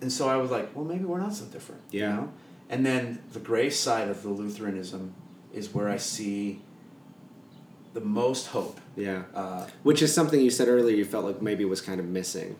And so I was like, well, maybe we're not so different. you Yeah. know? And then the grace side of the Lutheranism is where I see the most hope. Yeah. Uh, Which is something you said earlier. You felt like maybe was kind of missing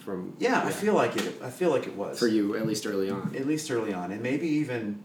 from. yeah, I feel like it. I feel like it was for you at least early on. at least early on, and maybe even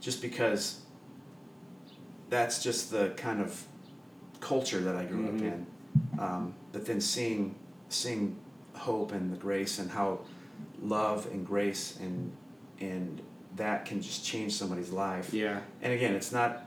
just because that's just the kind of culture that I grew up Mhm. in. Um, but then seeing seeing hope and the grace and how love and grace and and that can just change somebody's life. Yeah. And again, it's not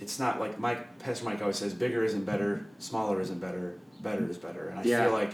it's not like Mike Pastor Mike always says bigger isn't better, smaller isn't better, better is better. And I Yeah. feel like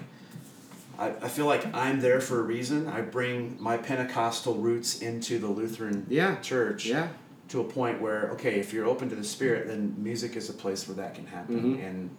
I, I feel like I'm there for a reason. I bring my Pentecostal roots into the Lutheran Yeah. church Yeah. to a point where okay, if you're open to the Spirit, then music is a place where that can happen, Mhm. and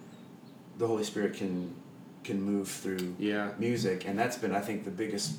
the Holy Spirit can can move through Yeah. music, and that's been I think the biggest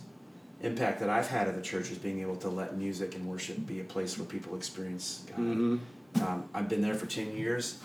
impact that I've had at the church is being able to let music and worship be a place where people experience God. Mm-hmm. Um, I've been there for ten years.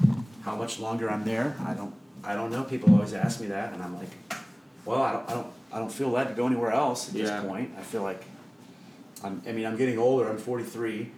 How much longer I'm there, I don't I don't know. People always ask me that, and I'm like, well, I don't I don't I don't feel led to go anywhere else at Yeah. this point. I feel like I'm, I mean I'm getting older. I'm 43,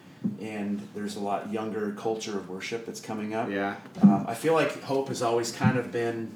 and there's a lot younger culture of worship that's coming up. Yeah. Um, I feel like Hope has always kind of been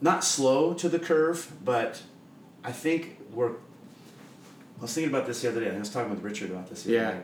not slow to the curve, but I think we're. I was thinking about this the other day. I was talking with Richard about this. The Yeah. Day.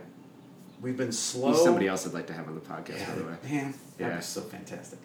We've been slow. He's somebody else I'd like to have on the podcast, by the way. Man, Yeah. that was so fantastic.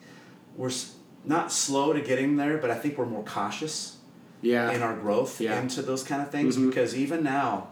We're not slow to getting there, but I think we're more cautious Yeah. in our growth Yeah. into those kind of things Mhm. because even now,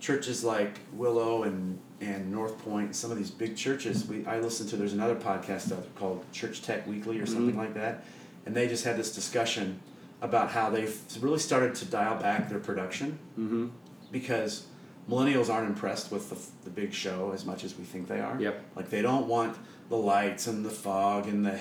churches like Willow and and North Point, some of these big churches, we I listen to. There's another podcast out there called Church Tech Weekly or something Mhm. like that, and they just had this discussion about how they've really started to dial back their production mm-hmm. because millennials aren't impressed with the, the big show as much as we think they are. Yep. Like they don't want the lights and the fog and the,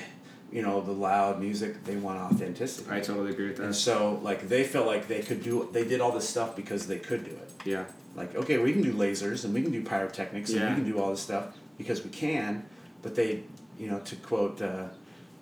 you know, the loud music. They want authenticity. I totally agree with that And so like they felt like they could do they did all this stuff because they could do it. Yeah. Like okay, we can do lasers and we can do pyrotechnics and we can do all this stuff because we can, but they, you know, to quote uh,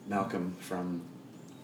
Malcolm from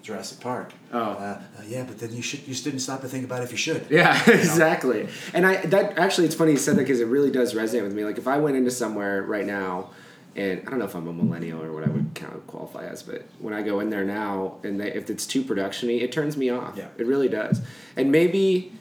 Jurassic Park. Oh. Uh, uh, yeah, but then you should you didn't stop to think about if you should. Yeah, exactly. And I that actually it's funny you said that because it really does resonate with me. Like if I went into somewhere right now, and I don't know if I'm a millennial or what I would kind of qualify as, but when I go in there now and they, if it's too productiony, it turns me off. Yeah. It really does. And maybe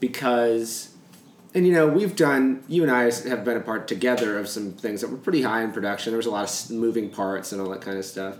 because and you know we've done you and i have been a part together of some things that were pretty high in production there was a lot of moving parts and all that kind of stuff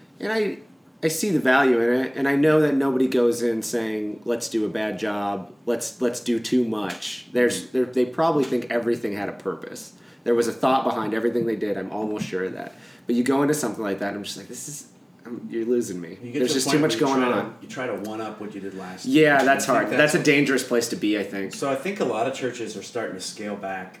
and i i see the value in it and i know that nobody goes in saying let's do a bad job. Let's let's do too much. There's there, they probably think everything had a purpose. There was a thought behind everything they did. I'm almost sure of that. But you go into something like that i'm just like this is I'm, you're losing me. You there's just too much going on To, you try to one up what you did last. yeah that's hard. That's a dangerous place to be i think. So I think a lot of churches are starting to scale back.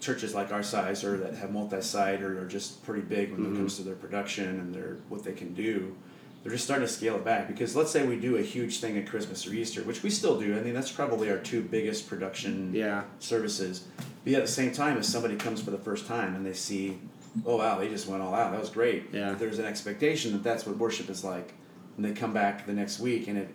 Churches like our size or that have multi-site or are just pretty big when Mm-hmm. it comes to their production and their what they can do. They're just starting to scale it back because let's say we do a huge thing at Christmas or Easter, which we still do. I mean, that's probably our two biggest production yeah services. But at the same time, if somebody comes for the first time and they see, oh wow, they just went all out, that was great. Yeah. There's an expectation that that's what worship is like. and they come back the next week and it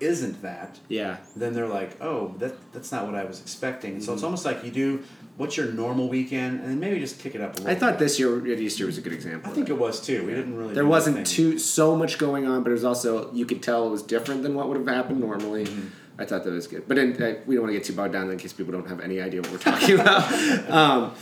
isn't that, Yeah. then they're like, oh, that that's not what I was expecting. So Mm-hmm. it's almost like you do what's your normal weekend, and then maybe just kick it up a little. I thought this year at Easter was a good example. I think it was too. We didn't really. there wasn't too so much going on, but it was also you could tell it was different than what would have happened normally. Mm-hmm. I thought that was good, but in, uh, we don't want to get too bogged down in case people don't have any idea what we're talking about. Um,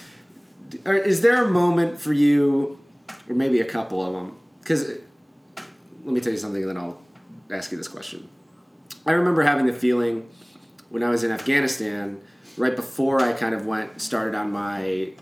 is there a moment for you, or maybe a couple of them? Because let me tell you something, and then I'll ask you this question. I remember having the feeling when I was in Afghanistan, right before I kind of went started on my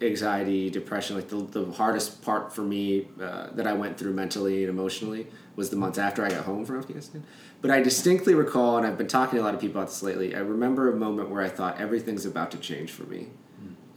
anxiety, depression. Like the, the hardest part for me uh, that I went through mentally and emotionally was the months after I got home from Afghanistan. But I distinctly recall, and I've been talking to a lot of people about this lately. I remember a moment where I thought everything's about to change for me.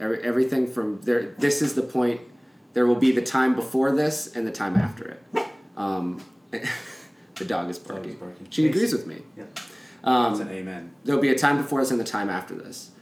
Every, everything from there. This is the point. There will be the time before this and the time after it. Um, the dog is barking. barking. She Thanks. agrees with me. Yeah. Um, That's an amen. there'll be a time before this and the time after this.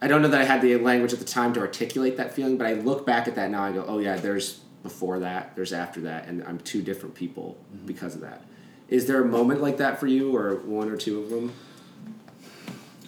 I don't know that I had the language at the time to articulate that feeling, but I look back at that now. And I go, oh yeah, there's before that, there's after that, and I'm two different people because of that. Is there a moment like that for you, or one or two of them?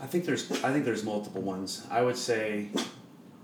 I think there's I think there's multiple ones. I would say,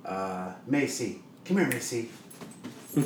uh, Macy, come here, Macy.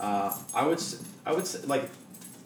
uh, I would I would say, like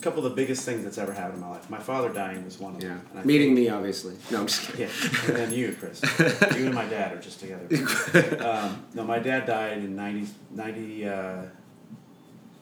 couple of the biggest things that's ever happened in my life. My father dying was one of Yeah, them. I meeting me, obviously. No, I'm just kidding. Yeah, and then you, Chris. you and my dad are just together. Um, no, my dad died in 90, 90 uh,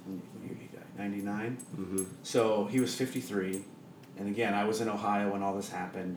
what year he died? 99? Mhm. So he was 53. And again, I was in Ohio when all this happened.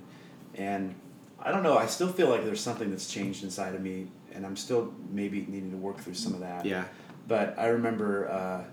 And I don't know, I still feel like there's something that's changed inside of me. And I'm still maybe needing to work through some of that. Yeah, But I remember uh,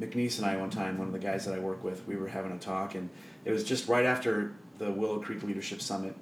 McNeese and I one time, one of the guys that I work with, we were having a talk, and it was just right after the Willow Creek Leadership Summit,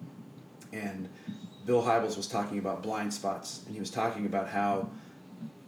and Bill Hybels was talking about blind spots, and he was talking about how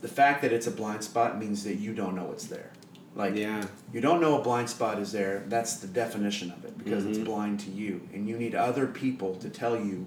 the fact that it's a blind spot means that you don't know it's there. Like yeah, you don't know a blind spot is there. That's the definition of it because it's Mhm. blind to you, and you need other people to tell you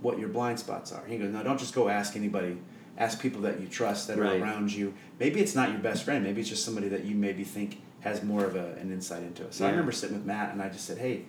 what your blind spots are. He goes, no, don't just go ask anybody. Ask people that you trust that Right. are around you. Maybe it's not your best friend. Maybe it's just somebody that you maybe think has more of a, an insight into it. So I remember sitting with Matt, and I just said, hey,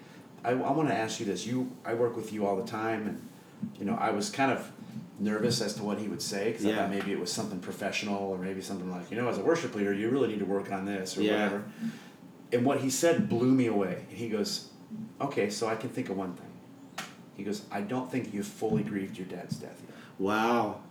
I, I want to ask you this. You, I work with you all the time, and you know, I was kind of nervous as to what he would say because I thought maybe it was something professional or maybe something like, you know, as a worship leader, you really need to work on this or Yeah. whatever. And what he said blew me away. And he goes, okay, so I can think of one thing. He goes, I don't think you've fully grieved your dad's death yet. wow,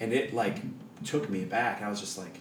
And it like took me back. I was just like,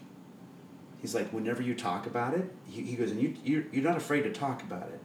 he's like, whenever you talk about it, he, he goes, and you, you're, you're not afraid to talk about it.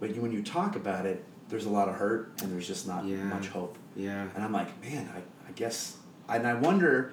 But you, when you talk about it, there's a lot of hurt and there's just not Yeah. much hope. yeah, And I'm like, man, I, I guess, and I wonder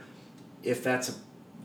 if that's a,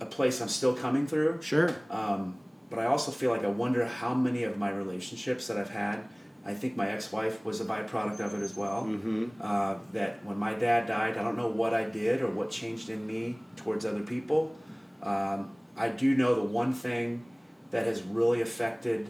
a place I'm still coming through. sure, Um, but I also feel like I wonder how many of my relationships that I've had. I think my ex-wife was a byproduct of it as well. mm-hmm. Uh, that when my dad died, I don't know what I did or what changed in me towards other people. Um, I do know the one thing that has really affected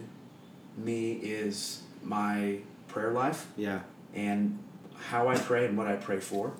me is my prayer life yeah, and how I pray and what I pray for.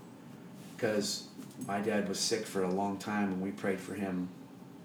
Because my dad was sick for a long time and we prayed for him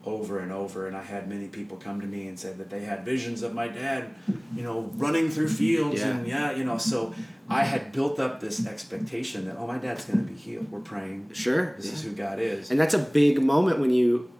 over and over. And I had many people come to me and said that they had visions of my dad, you know, running through fields Yeah. and yeah, you know. So I had built up this expectation that, oh, my dad's going to be healed. We're praying. sure. This yeah. is who God is. And that's a big moment when you,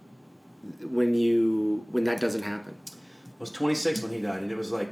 when you, when that doesn't happen. I was 26 when he died, and it was like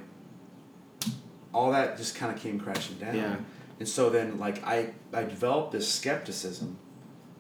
all that just kind of came crashing down. Yeah. And so then, like, I, I developed this skepticism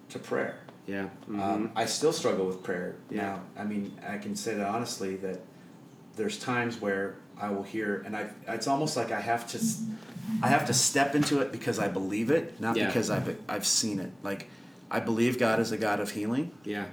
to prayer. Yeah. Um, mhm. I still struggle with prayer Yeah. now. I mean, I can say that honestly that there's times where I will hear, and I it's almost like I have to, I have to step into it because I believe it, not Yeah. because I've I've seen it. Like, I believe God is a God of healing. yeah.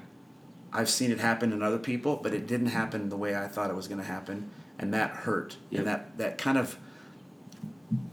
I've seen it happen in other people, but it didn't happen the way I thought it was going to happen, and that hurt. Yep. And that that kind of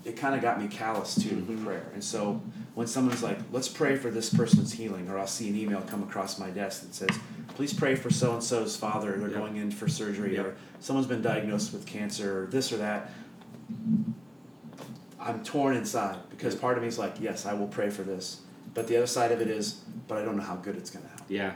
it kind of got me callous to Mhm. prayer. And so when someone's like, "Let's pray for this person's healing," or I'll see an email come across my desk that says, "Please pray for so and so's father. They're Yep. going in for surgery, Yep. or someone's been diagnosed with cancer, or this or that." I'm torn inside because part of me is like, "Yes, I will pray for this," but the other side of it is, "But I don't know how good it's going to help." Yeah.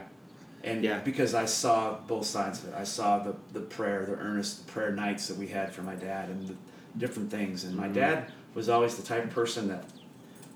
And Yeah. because I saw both sides of it, I saw the, the prayer, the earnest prayer nights that we had for my dad and the different things. And my Mm-hmm. dad was always the type of person that,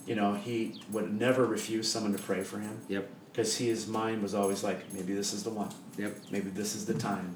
you know, he would never refuse someone to pray for him Yep. because his mind was always like, maybe this is the one. Yep. Maybe this is the time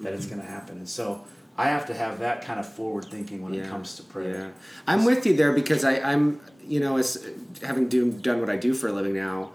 that Mm-hmm. it's going to happen. And so I have to have that kind of forward thinking when Yeah. it comes to prayer. Yeah, I'm with you there because I, I'm, you know, as having do, done what I do for a living now,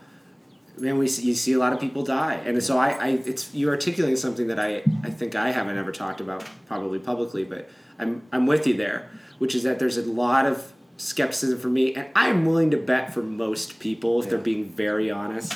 man, we see, you see a lot of people die, and so I, I, it's you're articulating something that I, I think I haven't ever talked about probably publicly, but I'm, I'm with you there, which is that there's a lot of skepticism for me, and I'm willing to bet for most people if they're being very honest,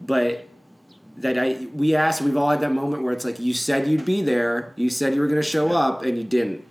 but that I we asked we've all had that moment where it's like you said you'd be there, you said you were going to show up, and you didn't,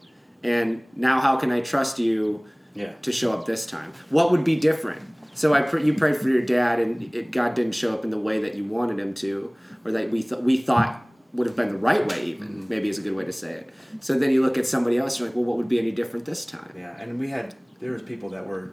and now how can I trust you Yeah. to show up this time? What would be different? So I pr- you prayed for your dad, and it, God didn't show up in the way that you wanted him to, or that we thought we thought would have been the right way. Even mm-hmm. maybe is a good way to say it. So then you look at somebody else, you're like, well, what would be any different this time? Yeah, and we had there was people that were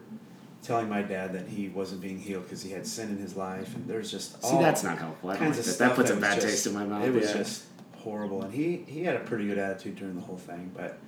telling my dad that he wasn't being healed because he had sin in his life, and there's just See, all that's not helpful. I kinds like of that. stuff That puts a bad just- taste in my mouth. It was yeah. just horrible, and he he had a pretty good attitude during the whole thing, but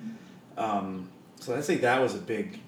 um, so I'd say that was a big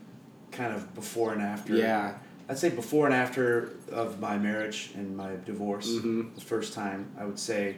kind of before and after. yeah. I'd say before and after of my marriage and my divorce, Mhm. the first time, I would say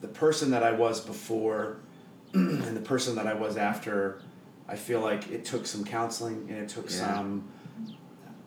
the person that I was before and the person that I was after, I feel like it took some counseling and it took Yeah. some,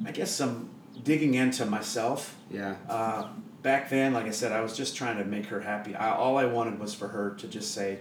I guess, some digging into myself. Yeah. Uh, back then, like I said, I was just trying to make her happy. I, all I wanted was for her to just say,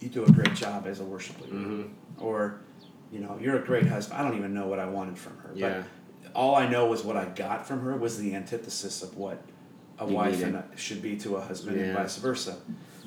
"You do a great job as a worship leader," Mhm. or, "You know, you're a great husband." I don't even know what I wanted from her, Yeah. but all I know was what I got from her was the antithesis of what a You wife and a, should be to a husband and vice versa.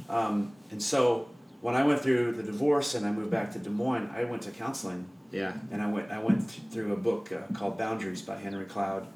Um, and so when I went through the divorce and I moved back to Des Moines, I went to counseling Yeah. and I went I went th- through a book uh, called Boundaries by Henry Cloud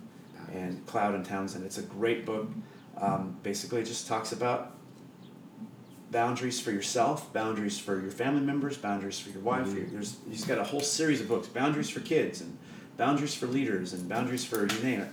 and Cloud and Townsend. It's a great book. Um, basically, it just talks about boundaries for yourself, boundaries for your family members, boundaries for your wife. Mhm. There's he's got a whole series of books: boundaries for kids and boundaries for leaders and boundaries for you name it.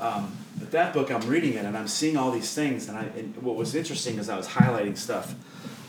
Um, but that book, I'm reading it and I'm seeing all these things, and I and what was interesting is I was highlighting stuff.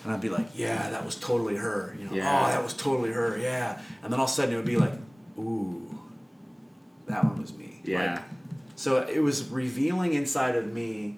And I'd be like, yeah, that was totally her. You know, Yeah. oh, that was totally her. Yeah. And then all of a sudden it would be like, ooh, that one was me. Yeah. Like, so it was revealing inside of me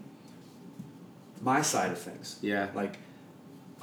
my side of things. Yeah. Like,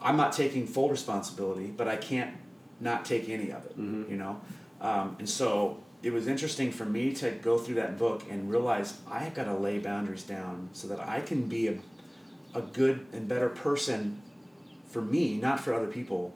I'm not taking full responsibility, but I can't not take any of it. Mhm. You know, um, and so it was interesting for me to go through that book and realize I have got to lay boundaries down so that I can be a, a good and better person for me, not for other people.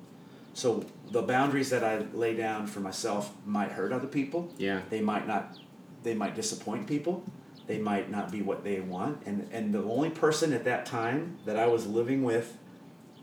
So the boundaries that I lay down for myself might hurt other people. Yeah. They might not. They might disappoint people. They might not be what they want. And and the only person at that time that I was living with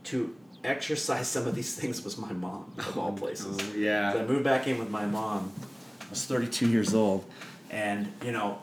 to exercise some of these things was my mom of all places. Oh, yeah. So I moved back in with my mom. I was 32 years old, and you know,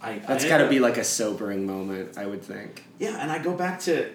I That's got to be like a sobering moment, I would think. yeah, and I go back to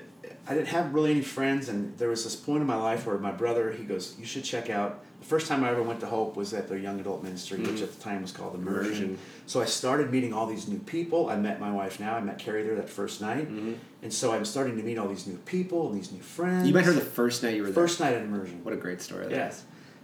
I didn't have really any friends, and there was this point in my life where my brother he goes, "You should check out." The first time I ever went to Hope was at their young adult ministry, which Mhm. at the time was called Immersion. Immersion. So I started meeting all these new people. I met my wife now. I met Carrie there that first night, Mhm. and so I'm starting to meet all these new people and these new friends. You met her the first night you were there. first night at Immersion. What a great story. that Yes. is.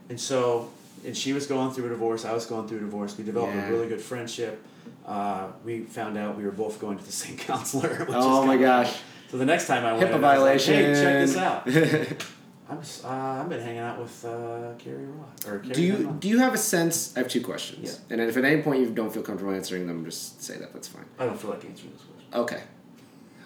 And so, and she was going through a divorce. I was going through a divorce. We developed Yeah. a really good friendship. Uh, we found out we were both going to the same counselor. Oh my gosh. So the next time I went, HIPAA I was like, violation. hey, check this out. I'm, uh, I've been hanging out with uh, Carrie Roth. Or Carrie do you do you have a sense? I have two questions. Yeah. And if at any point you don't feel comfortable answering them, just say that. That's fine. I don't feel like answering this question. Okay.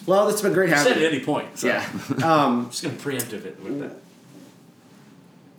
Well, it's been great You said at any point. So Yeah. I'm Um, just going to preemptive it with that.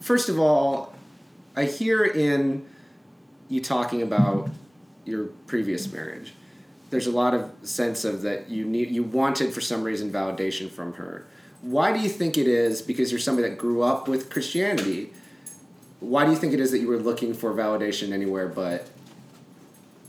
first of all, I hear in you talking about your previous marriage. There's a lot of sense of that you need you wanted for some reason validation from her. Why do you think it is? Because you're somebody that grew up with Christianity. Why do you think it is that you were looking for validation anywhere but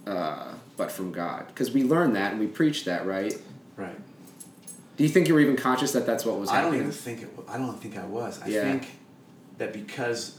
uh, but from God? Because we learn that and we preach that, right? Right. Do you think you were even conscious that that's what was I don't happening? even think it. I don't think I was. I Yeah. think that because,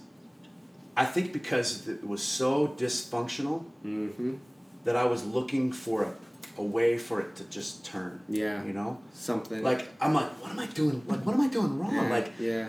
I think because it was so dysfunctional Mm-hmm. that I was looking for a a way for it to just turn. Yeah. You know? Something Like I'm like, what am I doing? Like what am I doing wrong? yeah, Like yeah,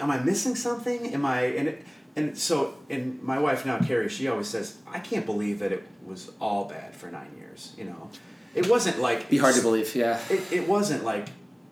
am I missing something? Am I and it, and so and my wife now Carrie she always says I can't believe that it was all bad for nine years. You know, it wasn't like be hard to believe. Yeah, It, it wasn't like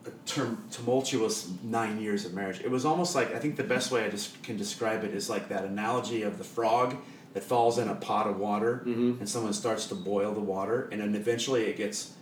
a term, tumultuous nine years of marriage. It was almost like I think the best way I just can describe it is like that analogy of the frog that falls in a pot of water Mm-hmm. and someone starts to boil the water and then eventually it gets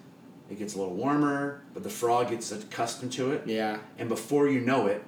it gets a little warmer, but the frog gets accustomed to it yeah, and before you know it,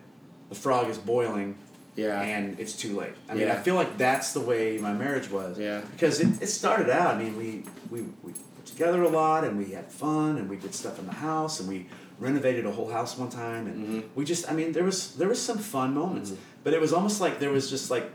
the frog is boiling, yeah, and it's too late. I mean, Yeah. I feel like that's the way my marriage was. Yeah. Because it, it started out. I mean, we we we were together a lot, and we had fun, and we did stuff in the house, and we renovated a whole house one time, and Mm-hmm. we just. I mean, there was there was some fun moments, but it was almost like there was just like,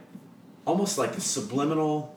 almost like a subliminal,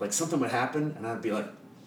like something would happen, and I'd be like,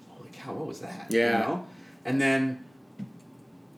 holy cow, what was that? Yeah. You know? And then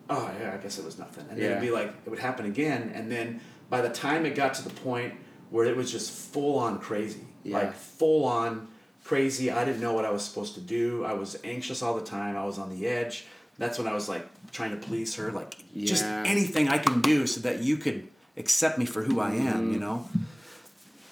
oh yeah, I guess it was nothing. And then it'd be like it would happen again, and then by the time it got to the point where it was just full on crazy, Yeah. like full on crazy. I didn't know what I was supposed to do. I was anxious all the time. I was on the edge. That's when I was like trying to please her, like just anything I can do so that you could accept me for who I am. Mm-hmm. You know.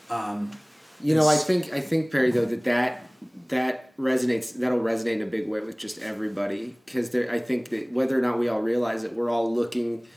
Um, You know, I think I think Perry though that that that resonates that'll resonate in a big way with just everybody because there I think that whether or not we all realize it, we're all looking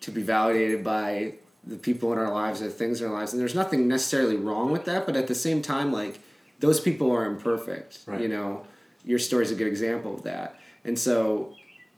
to be validated by the people in our lives, the things in our lives, and there's nothing necessarily wrong with that. But at the same time, like those people are imperfect. Right. You know, your story's a good example of that, and so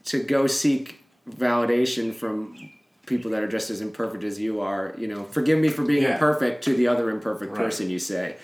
to go seek validation from people that are just as imperfect as you are, you know, forgive me for being Yeah. imperfect to the other imperfect Right. person you say.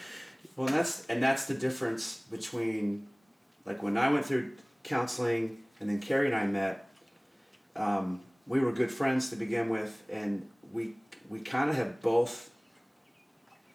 Well, and that's and that's the difference between, like when I went through counseling and then Carrie and I met. Um, we were good friends to begin with, and we we kind of have both.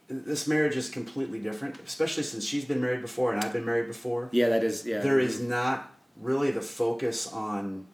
This marriage is completely different, especially since she's been married before and I've been married before. Yeah, that is yeah. There is not really the focus on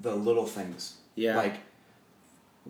the little things. Yeah. Like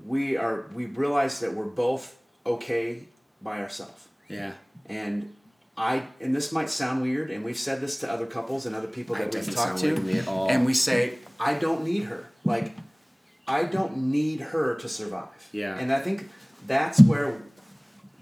we are we realize that we're both okay by ourselves. Yeah. And I and this might sound weird, and we've said this to other couples and other people that we've talked to, to me at all. and we say, I don't need her. Like, I don't need her to survive. Yeah. And I think that's where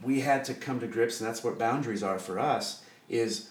we had to come to grips, and that's what boundaries are for us. Is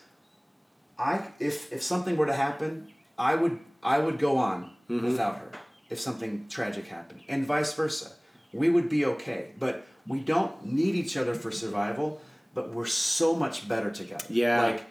I if if something were to happen, I would I would go on Mm-hmm. without her if something tragic happened, and vice versa. We would be okay, but we don't need each other for survival. But we're so much better together. Yeah. Like,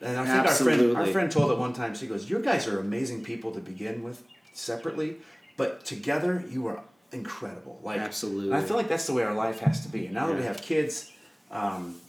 and I think our friend our friend told at one time she goes, "You guys are amazing people to begin with, separately, but together you are incredible." Like Absolutely. I feel like that's the way our life has to be. And now that we have kids, um,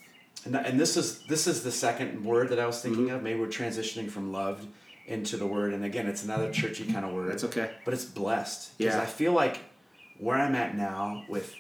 and, and this is this is the second word that I was thinking Mm-hmm. of. Maybe we're transitioning from loved into the word, and again, it's another churchy kind of word. That's okay. But it's blessed because Yeah. I feel like where I'm at now with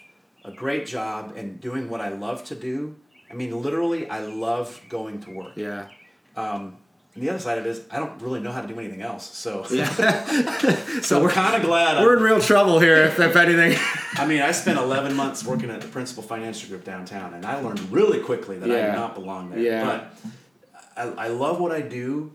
a great job and doing what I love to do. I mean, literally, I love going to work. Yeah. Um, and the other side of it is I don't really know how to do anything else. So, Yeah. so we're kind of glad. We're in real trouble here, if, if anything. I mean, I spent 11 months working at the Principal Financial Group downtown, and I learned really quickly that I do not belong there. Yeah. But I, I love what I do.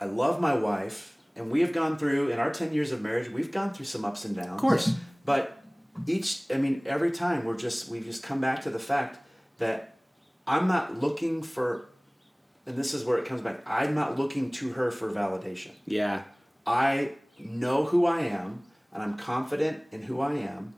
I love my wife, and we have gone through, in our 10 years of marriage, we've gone through some ups and downs. Of course. But each, I mean, every time we're just, we've just come back to the fact that I'm not looking for, and this is where it comes back, I'm not looking to her for validation. Yeah. I know who I am and I'm confident in who I am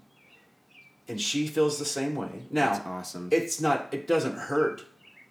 and she feels the same way. Now, That's awesome. it's not it doesn't hurt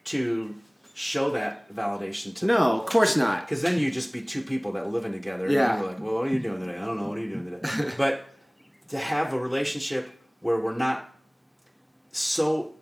to show that validation to No, of course not. because then you just be two people that living together Yeah. and you're like, "Well, what are you doing today?" I don't know. What are you doing today? but to have a relationship where we're not so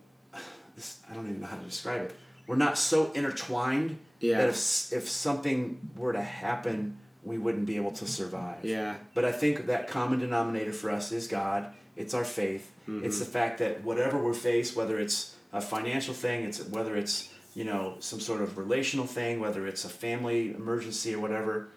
this, I don't even know how to describe it. We're not so intertwined Yeah. that if if something were to happen, we wouldn't be able to survive. Yeah. But I think that common denominator for us is God. It's our faith. Mm-hmm. It's the fact that whatever we're faced, whether it's a financial thing, it's whether it's you know some sort of relational thing, whether it's a family emergency or whatever,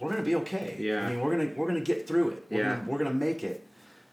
we're gonna be okay. Yeah. I mean, we're gonna we're gonna get through it. We're Yeah. Gonna, we're gonna make it.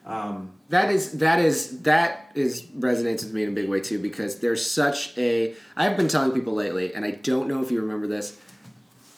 Um, that is that is that is resonates with me in a big way too because there's such a I've been telling people lately and I don't know if you remember this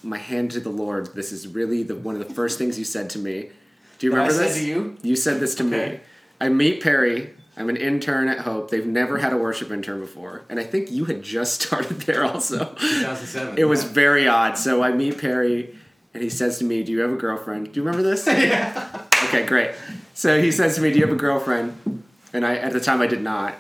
my hand to the Lord. This is really the one of the first things you said to me. Do you That I remember said this? to you? You said this to me. I meet Perry. I'm an intern at Hope. They've never had a worship intern before, and I think you had just started there also. 2007. It was very odd. So I meet Perry, and he says to me, "Do you have a girlfriend?" Do you remember this? yeah. Okay, great. So he says to me, "Do you have a girlfriend?" And I, at the time, I did not.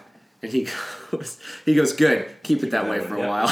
And he goes, "He goes, good. Keep it that way for a Yeah. while."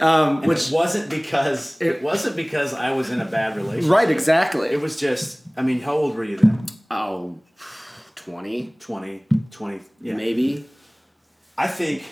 um, which wasn't because it, It- wasn't because I was in a bad relationship. right, exactly. It was just. I mean, how old were you then? oh, 20 20, 20. Yeah. maybe. I think.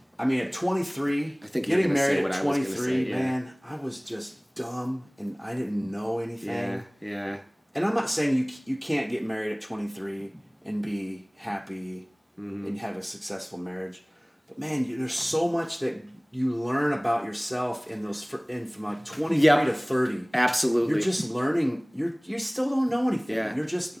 I mean, at 23, I think getting married at I 23, say, yeah. man, I was just dumb and I didn't know anything. Yeah, yeah. And I'm not saying you you can't get married at 23 and be happy Mm-hmm. and have a successful marriage, but man, you, there's so much that you learn about yourself in those in from like 23 Yep. to 30. Absolutely. You're just learning. You're you still don't know anything. Yeah. You're just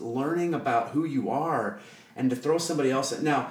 learning about who you are, and to throw somebody else in. Now,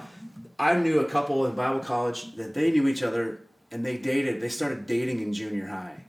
I knew a couple in Bible college that they knew each other and they dated. They started dating in junior high,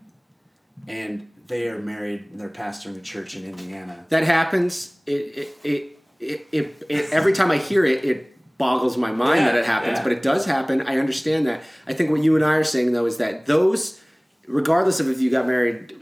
and they are married and they're pastoring a church in Indiana. that happens. It it, it, it, it, it every time I hear it, it boggles my mind Yeah, that it happens. yeah. But it does happen. I understand that. I think what you and I are saying though is that those, regardless of if you got married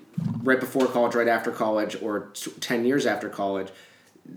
right before college, right after college, or t- ten years after college.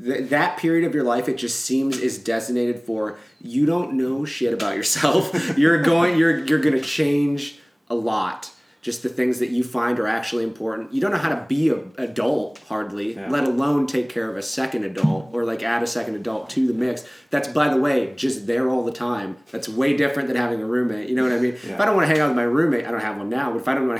Th- that period of your life, it just seems is designated for you don't know shit about yourself. you're going, you're you're gonna change a lot. Just the things that you find are actually important. You don't know how to be an adult hardly, Yeah. let alone take care of a second adult or like add a second adult to the mix. That's by the way, just there all the time. That's way different than having a roommate. You know what I mean? If I don't want to hang out with my roommate, I don't have one now. But if I don't want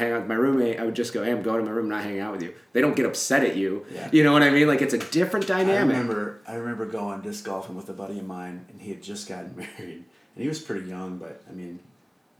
to hang out with my roommate, I would just go, "Hey, I'm going to my room, and not hanging out with you." They don't get upset at you. Yeah. You know what I mean? Like it's a different dynamic. I remember I remember going disc golfing with a buddy of mine, and he had just gotten married, and he was pretty young, but I mean,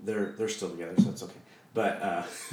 they're they're still together, so it's okay. But uh,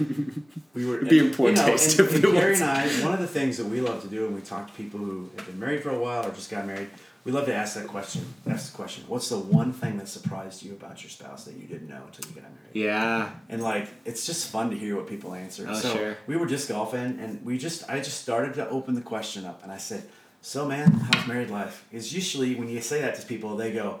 we were be in poor you know, taste And, and was. and I, one of the things that we love to do when we talk to people who have been married for a while or just got married, we love to ask that question. Ask the question: What's the one thing that surprised you about your spouse that you didn't know until you got married? Yeah. and like it's just fun to hear what people answer. Oh, so sure. we were just golfing, and we just I just started to open the question up, and I said, "So man, how's married life?" Is usually when you say that to people, they go,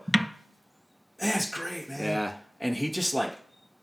"That's great, man." Yeah. And he just like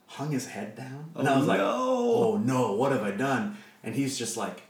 hung his head down, and Oh, I was like, no. "Oh no, what have I done?" And he's just like,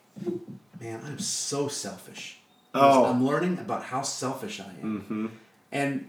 "Man, I'm so selfish." Oh. I'm learning about how selfish I am, Mm-hmm. and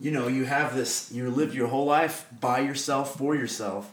you know, you have this, you live your whole life by yourself for yourself,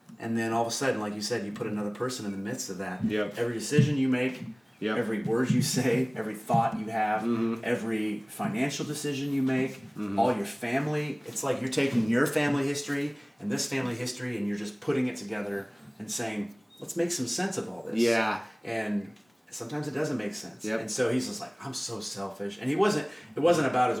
and then all of a sudden, like you said, you put another person in the midst of that. Yep. Every decision you make, Yep. every word you say, every thought you have, Mm-hmm. every financial decision you make, all your family. It's like you're taking your family history and this family history, and you're just putting it together and saying, let's make some sense of all this. Yeah. And sometimes it doesn't make sense. Yep. And so he's just like, I'm so selfish. And he wasn't. It wasn't about his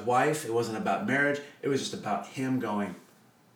wife. It wasn't about marriage. It was just about him going.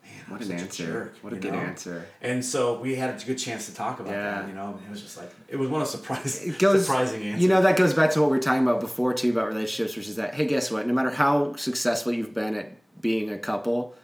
Man, What I'm an such answer. A jerk, What a good know? answer. And so we had a good chance to talk about Yeah. that. You know, it was just like it was one of surprise, It goes, surprising answers. You know, that goes back to what we were talking about before too about relationships, which is that hey, guess what? No matter how successful you've been at being a couple,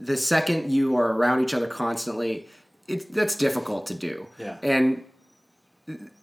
the second you are around each other constantly, it's that's difficult to do. Yeah. And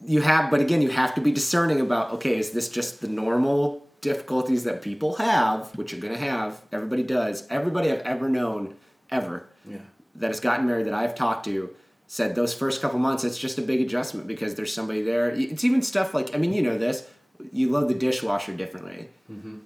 you have, but again, you have to be discerning about okay, is this just the normal difficulties that people have, which you're gonna have, everybody does. Everybody I've ever known, ever, Yeah. that has gotten married that I've talked to said those first couple months it's just a big adjustment because there's somebody there. It's even stuff like I mean you know this. You load the dishwasher differently. Mm-hmm.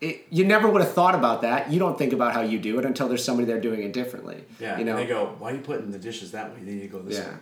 It, you never would have thought about that. You don't think about how you do it until there's somebody there doing it differently. Yeah. you know. And they go, "Why are you putting the dishes that way? Then you go this Yeah. way."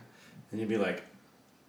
And you'd be like,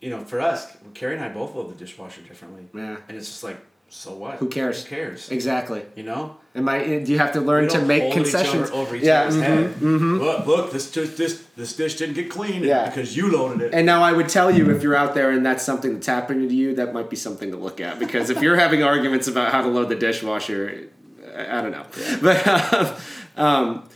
you know, for us, Carrie and I both load the dishwasher differently. Yeah. And it's just like, so what? Who cares? Who cares? Exactly. You know. Am I? Do you have to learn to make hold each concessions over each yeah. other's mhm, head. mhm. Look, look, this dish, this this dish didn't get clean Yeah. because you loaded it. And now I would tell you if you're out there and that's something that's happening to you, that might be something to look at because if you're having arguments about how to load the dishwasher, I, I don't know. But um, um,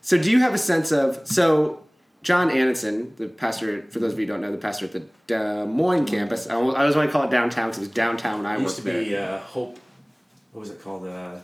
so do you have a sense of so John Annenson, the pastor for those of you who don't know, the pastor at the Des Moines campus. I always, want to call it downtown because it was downtown when I It used to there. be uh, Hope. What was it called? Uh,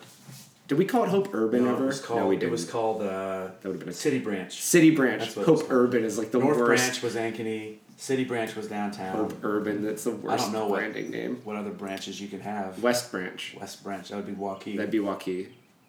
Did we call it Hope Urban No, ever? it was called. no, we it didn't. was called uh, That would've been a- City Branch. City Branch. What it Hope. Urban is like the North worst. Branch was Ankeny. City Branch was downtown. Hope Urban. That's the worst I don't know what- branding name. What other branches you can have? West Branch. West Branch. That would be Waukee. That'd be Waukee.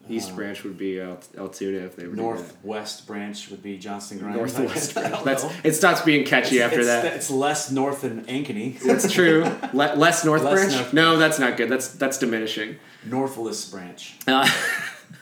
East Uh, Branch would be El- Altoona if they were Northwest Branch would be Johnston Grimes. Northwest Branch. That's it. Starts being catchy It's- after it's, that. It's less north than Ankeny. That's true. Le- less North Less Branch. North no, that's not good. That's that's diminishing. Northless Branch. Uh,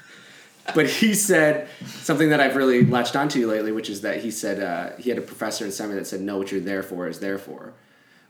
but he said something that I've really latched onto lately, which is that he said uh, he had a professor in seminary that said, "Know what you're there for is there for,"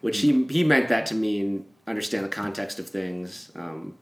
which he he meant that to mean understand the context of things. Um,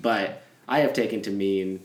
but I have taken to mean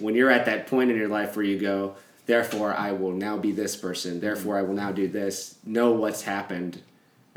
when you're at that point in your life where you go, therefore I will now be this person. Therefore I will now do this. Know what's happened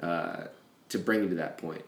uh, to bring you to that point.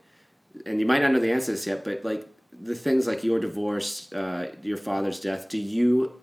And you might not know the answer to this yet, but like the things like your divorce, uh, your father's death. Do you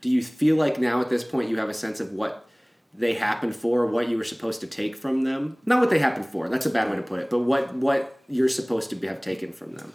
do you feel like now at this point you have a sense of what they happened for, what you were supposed to take from them? Not what they happened for. That's a bad way to put it. But what what you're supposed to have taken from them.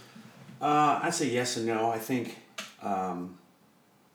Uh, I'd say yes and no. I think um,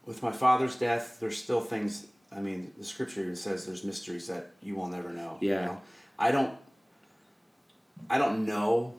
with my father's death, there's still things. I mean, the scripture even says there's mysteries that you will never know. you Yeah. know? I don't. I don't know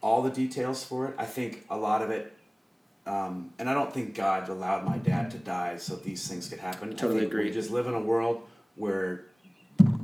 all the details for it. I think a lot of it, um, and I don't think God allowed my dad to die so these things could happen. Totally agree. We just live in a world where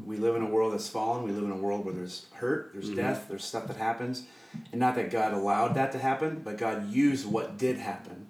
we live in a world that's fallen. We live in a world where there's hurt, there's Mm-hmm. death, there's stuff that happens, and not that God allowed that to happen, but God used what did happen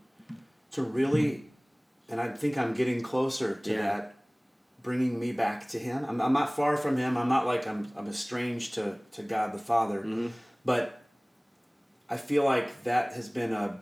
to really, and I think I'm getting closer to Yeah. that, bringing me back to Him. I'm, I'm not far from Him. I'm not like I'm I'm estranged to to God the Father, Mm-hmm. but I feel like that has been a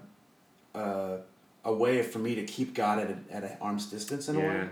a, a way for me to keep God at a, at an arm's distance in a way,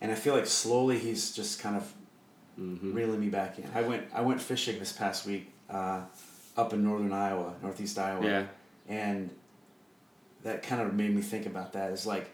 and I feel like slowly He's just kind of Mm-hmm. reeling me back in. I went I went fishing this past week uh, up in northern Iowa, northeast Iowa, Yeah. and that kind of made me think about that. Is like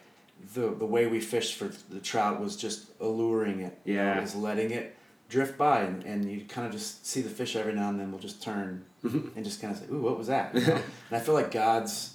the the way we fished for the trout was just alluring it. you know, Yeah. is letting it drift by, and, and you kind of just see the fish every now and then will just turn and just kind of say, "Ooh, what was that?" You know? and I feel like God's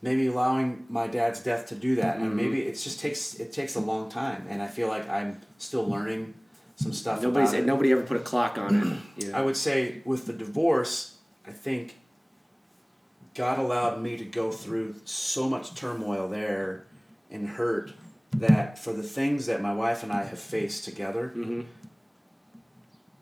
maybe allowing my dad's death to do that, and Mhm. maybe it just takes it takes a long time, and I feel like I'm still learning some stuff. It. nobody ever put a clock on it. Know? I would say with the divorce, I think God allowed me to go through so much turmoil there and hurt that for the things that my wife and I have faced together, Mhm.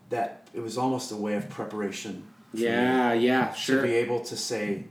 that it was almost a way of preparation. Yeah, yeah, To be able to say,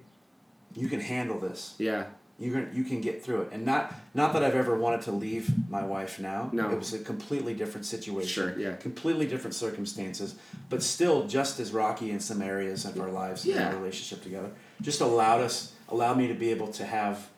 you can handle this. Yeah, You can you can get through it, and not not that I've ever wanted to leave my wife now. No. it was a completely different situation. Sure, yeah. completely different circumstances, but still just as rocky in some areas of our lives Yeah. our relationship together. Just allowed us, allowed me to be able to have,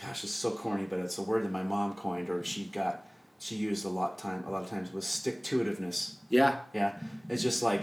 gosh, it's so corny, but it's a word that my mom coined or she got, she used a lot time, a lot of times was stick to itiveness. yeah. Yeah, it's just like,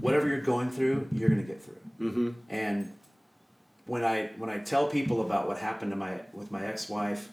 whatever you're going through, you're gonna get through. Mm-hmm. And when I when I tell people about what happened to my with my ex wife,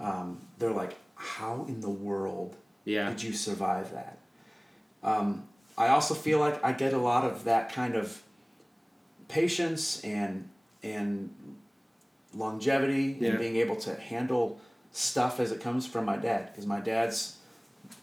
um, they're like, "How in the world Yeah. did you survive that?" Um, I also feel like I get a lot of that kind of patience and and longevity Yeah. and being able to handle stuff as it comes from my dad because my dad's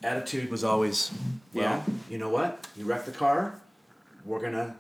attitude was always well Yeah. you know what you wreck the car we're gonna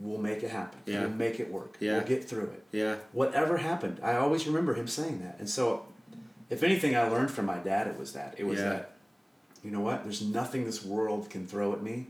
we'll make it happen Yeah. we'll make it work Yeah. we'll get through it Yeah. whatever happened i always remember him saying that and so if anything i learned from my dad it was that it was Yeah. that you know what there's nothing this world can throw at me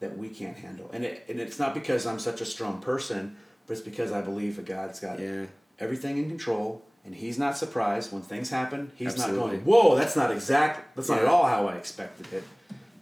that we can't handle and, it, and it's not because i'm such a strong person but it's because i believe that god's got Yeah. everything in control and he's not surprised when things happen he's not going whoa that's not exact that's not at all how i expected it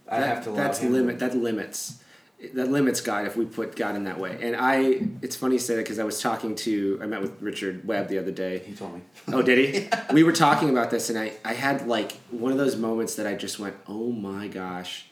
i That- have to That's limit. That limits. That limits God if we put God in that way. And I, it's funny you say that because I was talking to, I met with Richard Webb the other day. he told me Oh, did he? We were talking about this, and I, I had like one of those moments that I just went, "Oh my gosh,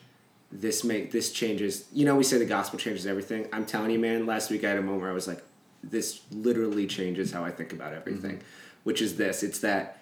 this make this changes." You know, we say the gospel changes everything. I'm telling you, man. Last week I had a moment where I was like, "This literally changes how I think about everything," mm-hmm. which is this. It's that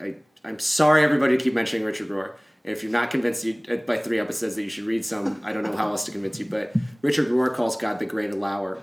I I'm sorry everybody to keep mentioning Richard Rohr. If you're not convinced you, uh, by three episodes that you should read some, I don't know how else to convince you. But Richard Rohr calls God the great allower,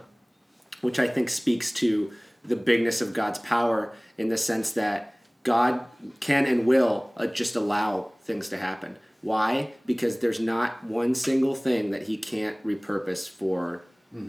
which I think speaks to the bigness of God's power in the sense that God can and will uh, just allow things to happen. Why? Because there's not one single thing that He can't repurpose for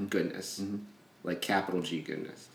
goodness, like capital G goodness.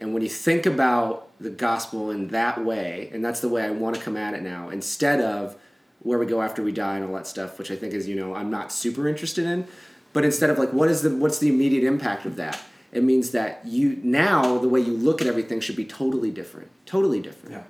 And when you think about the gospel in that way, and that's the way I want to come at it now, instead of where we go after we die and all that stuff, which I think is, you know, I'm not super interested in, but instead of like what is the what's the immediate impact of that? It means that you now the way you look at everything should be totally different. Totally different Yeah.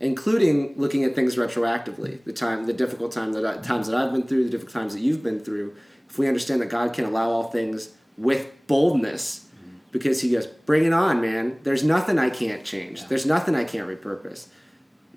including looking at things retroactively. The time, the difficult time that I, times that I've been through, the difficult times that you've been through. If we understand that God can allow all things with boldness, mm-hmm. because He goes, "Bring it on, man! There's nothing I can't change. Yeah. There's nothing I can't repurpose."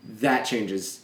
That changes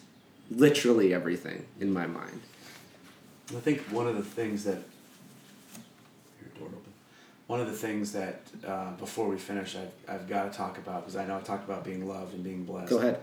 literally everything in my mind. I think one of the things that your door open. One of the things that uh, before we finish, I've, I've got to talk about because I know I talked about being loved and being blessed. Go ahead.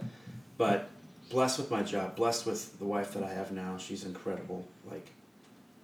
But blessed with my job, blessed with the wife that I have now. She's incredible. Like,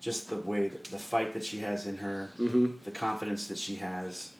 just the way, the fight that she has in her, Mm-hmm. the confidence that she has,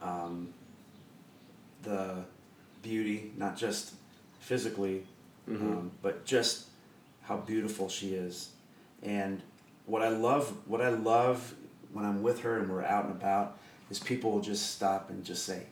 um, the beauty, not just physically, Mhm. um, but just how beautiful she is. And what I love, what I love when I'm with her and we're out and about, is people will just stop and just say,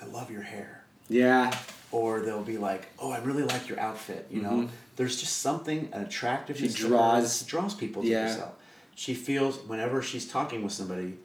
"I love your hair." Yeah. or they'll be like, "Oh, I really like your outfit." You know, Mhm. there's just something an attractiveness. She draws- draws people to Yeah. herself. She feels whenever she's talking with somebody,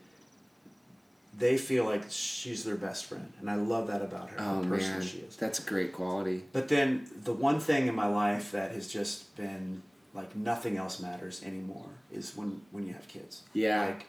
they feel like she's their best friend, and I love that about her. Oh how personal man, she is. that's a great quality. But then the one thing in my life that has just been like nothing else matters anymore is when when you have kids. Yeah. Like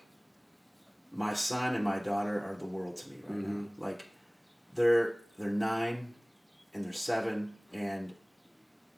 my son and my daughter are the world to me right now. Mhm. Like they're they're nine and they're seven and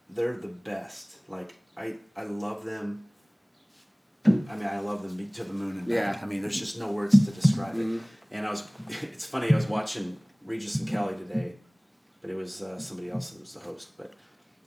they're the best. Like I I love them. I mean, I love them to the moon and back. Yeah. I mean, there's just no words to describe Mhm. it. And I was, it's funny. I was watching Regis and Kelly today, but it was uh, somebody else that was the host. But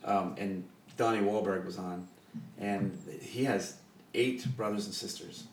um, and Donnie Wahlberg was on, and he has eight brothers and sisters,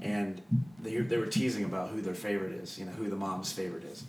and they they were teasing about who their favorite is. You know, who the mom's favorite is,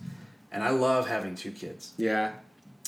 and I love having two kids. Yeah.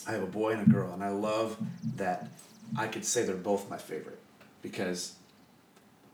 I have a boy and a girl, and I love that I could say they're both my favorite because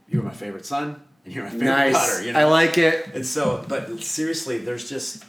you're my favorite son and you're my favorite Nice. daughter. You know? I like it. And so, but seriously, there's just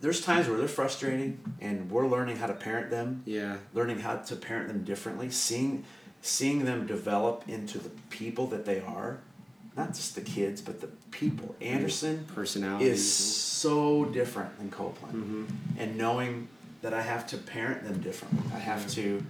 there's times where they're frustrating, and we're learning how to parent them, Yeah. learning how to parent them differently, seeing seeing them develop into the people that they are, not just the kids, but the people. Anderson Personality. is so different than Copeland, Mm-hmm. and knowing that I have to parent them differently, I have to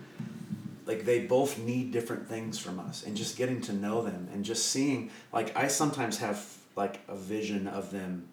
like they both need different things from us and just getting to know them and just seeing like i sometimes have like a vision of them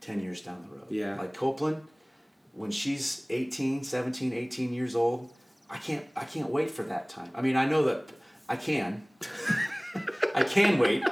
10 years down the road Yeah. like copeland when she's 18 17 18 years old i can't i can't wait for that time i mean i know that i can i can wait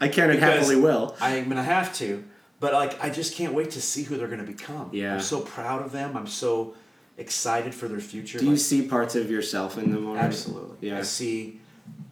I can and happily will. i'm gonna have to but like i just can't wait to see who they're gonna become Yeah. i'm so proud of them i'm so excited for their future Do you see parts of yourself in them already? Absolutely. Yeah. I see,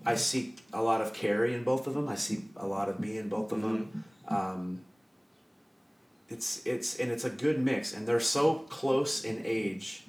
I see a lot of Carrie in both of them. I see a lot of me in both of them. Mm-hmm. Um, it's it's and it's a good mix, and they're so close in age,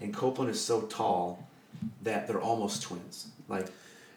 and Copeland is so tall that they're almost twins. Like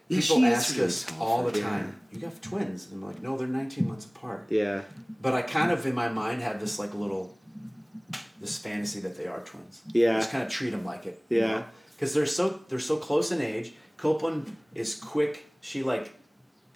people is ask really us all the yeah. time, "You have twins?" And I'm like, "No, they're 19 months apart." Yeah. But I kind of in my mind have this like little, this fantasy that they are twins. Yeah. Just kind of treat them like it. Yeah. Because they're so they're so close in age. Copeland is quick. She like,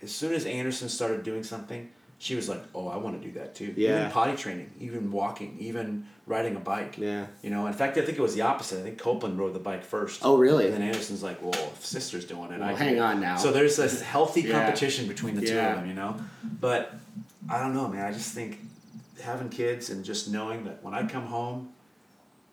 as soon as Anderson started doing something, she was like, "Oh, I want to do that too." Yeah. Even potty training, even walking, even riding a bike. Yeah. You know, in fact, I think it was the opposite. I think Copeland rode the bike first. Oh, really? And then Anderson's like, "Well, if sister's doing it, Well, can hang on now. So there's this healthy Yeah. competition between the two Yeah. of them, you know. But I don't know, man. I just think having kids and just knowing that when I come home,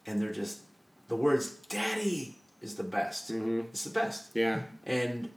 and they're just the words "daddy" is the best. Mhm. It's the best. Yeah. And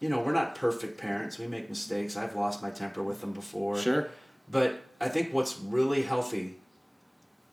you know, we're not perfect parents. We make mistakes. I've lost my temper with them before. Sure. But I think what's really healthy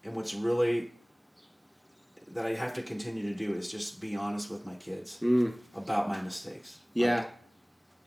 and what's really that I have to continue to do is just be honest with my kids Mm. about my mistakes. Yeah.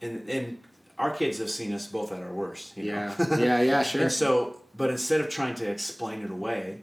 And and our kids have seen us both at our worst. You Yeah. Know? yeah. Yeah. Sure. And so, but instead of trying to explain it away,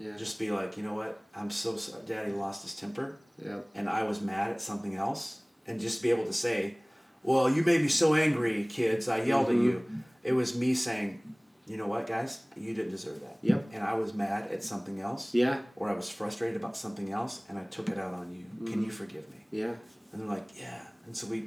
Yeah. Just be like, you know what? I'm so sorry. Daddy lost his temper, Yeah. and I was mad at something else, and just be able to say, "Well, you made me so angry, kids. I yelled Mm-hmm. at you." It was me saying, "You know what, guys? You didn't deserve that." Yep. And I was mad at something else. Yeah. Or I was frustrated about something else, and I took it out on you. Mm-hmm. Can you forgive me? Yeah. And they're like, "Yeah." And so we,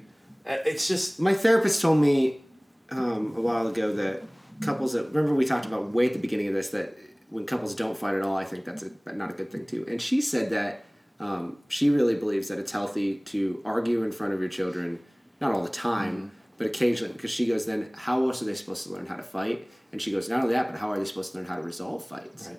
uh, it's just My therapist told me um, a while ago that couples that remember we talked about way at the beginning of this that when couples don't fight at all, I think that's a, not a good thing too. And she said that um, she really believes that it's healthy to argue in front of your children, not all the time, but occasionally. Because she goes, then how else are they supposed to learn how to fight? And she goes, not only that, but how are they supposed to learn how to resolve fights? right.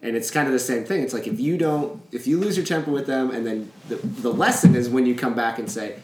And it's kind of the same thing. It's like if you don't, if you lose your temper with them, and then the, the lesson is when you come back and say,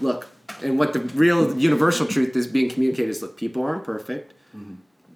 look, and what the real universal truth is being communicated is look, people aren't perfect.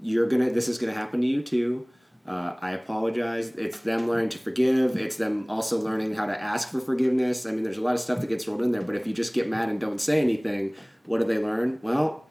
You're gonna, this is gonna happen to you too. Uh, I apologize. It's them learning to forgive. It's them also learning how to ask for forgiveness. I mean, there's a lot of stuff that gets rolled in there. But if you just get mad and don't say anything, what do they learn? Well,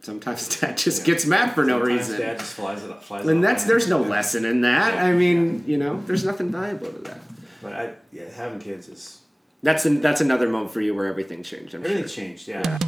sometimes dad just Yeah. gets mad for no reason. Dad just flies it, flies And that's there's no handle. lesson in that. Yeah. I mean, you know, there's nothing valuable to that. But I, yeah, having kids is That's an, that's another moment for you where everything changed. I'm everything sure. changed. Yeah.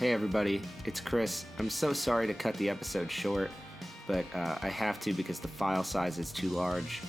Hey everybody, it's Chris. I'm so sorry to cut the episode short, but uh, I have to because the file size is too large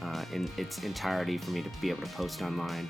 uh, in its entirety for me to be able to post online.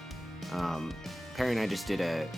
Um, Perry and I just did a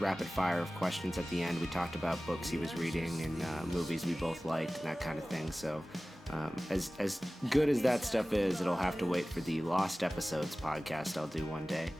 rapid fire of questions at the end. We talked about books he was reading and uh, movies we both liked and that kind of thing. So, um, as as good as that stuff is, it'll have to wait for the Lost Episodes podcast I'll do one day.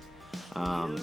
Um,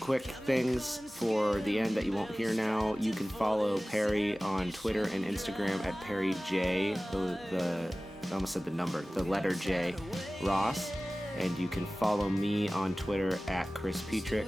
quick things for the end that you won't hear now. You can follow Perry on Twitter and Instagram at Perry J. The, the I almost said the number, the letter J, Ross. And you can follow me on Twitter at Chris Petrick.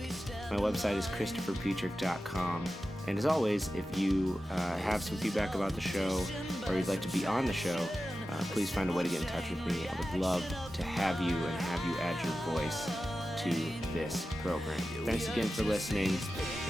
My website is christopherpetrick.com. And as always, if you uh, have some feedback about the show or you'd like to be on the show, uh, please find a way to get in touch with me. I would love to have you and have you add your voice to this program. Thanks again for listening,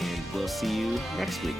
and we'll see you next week.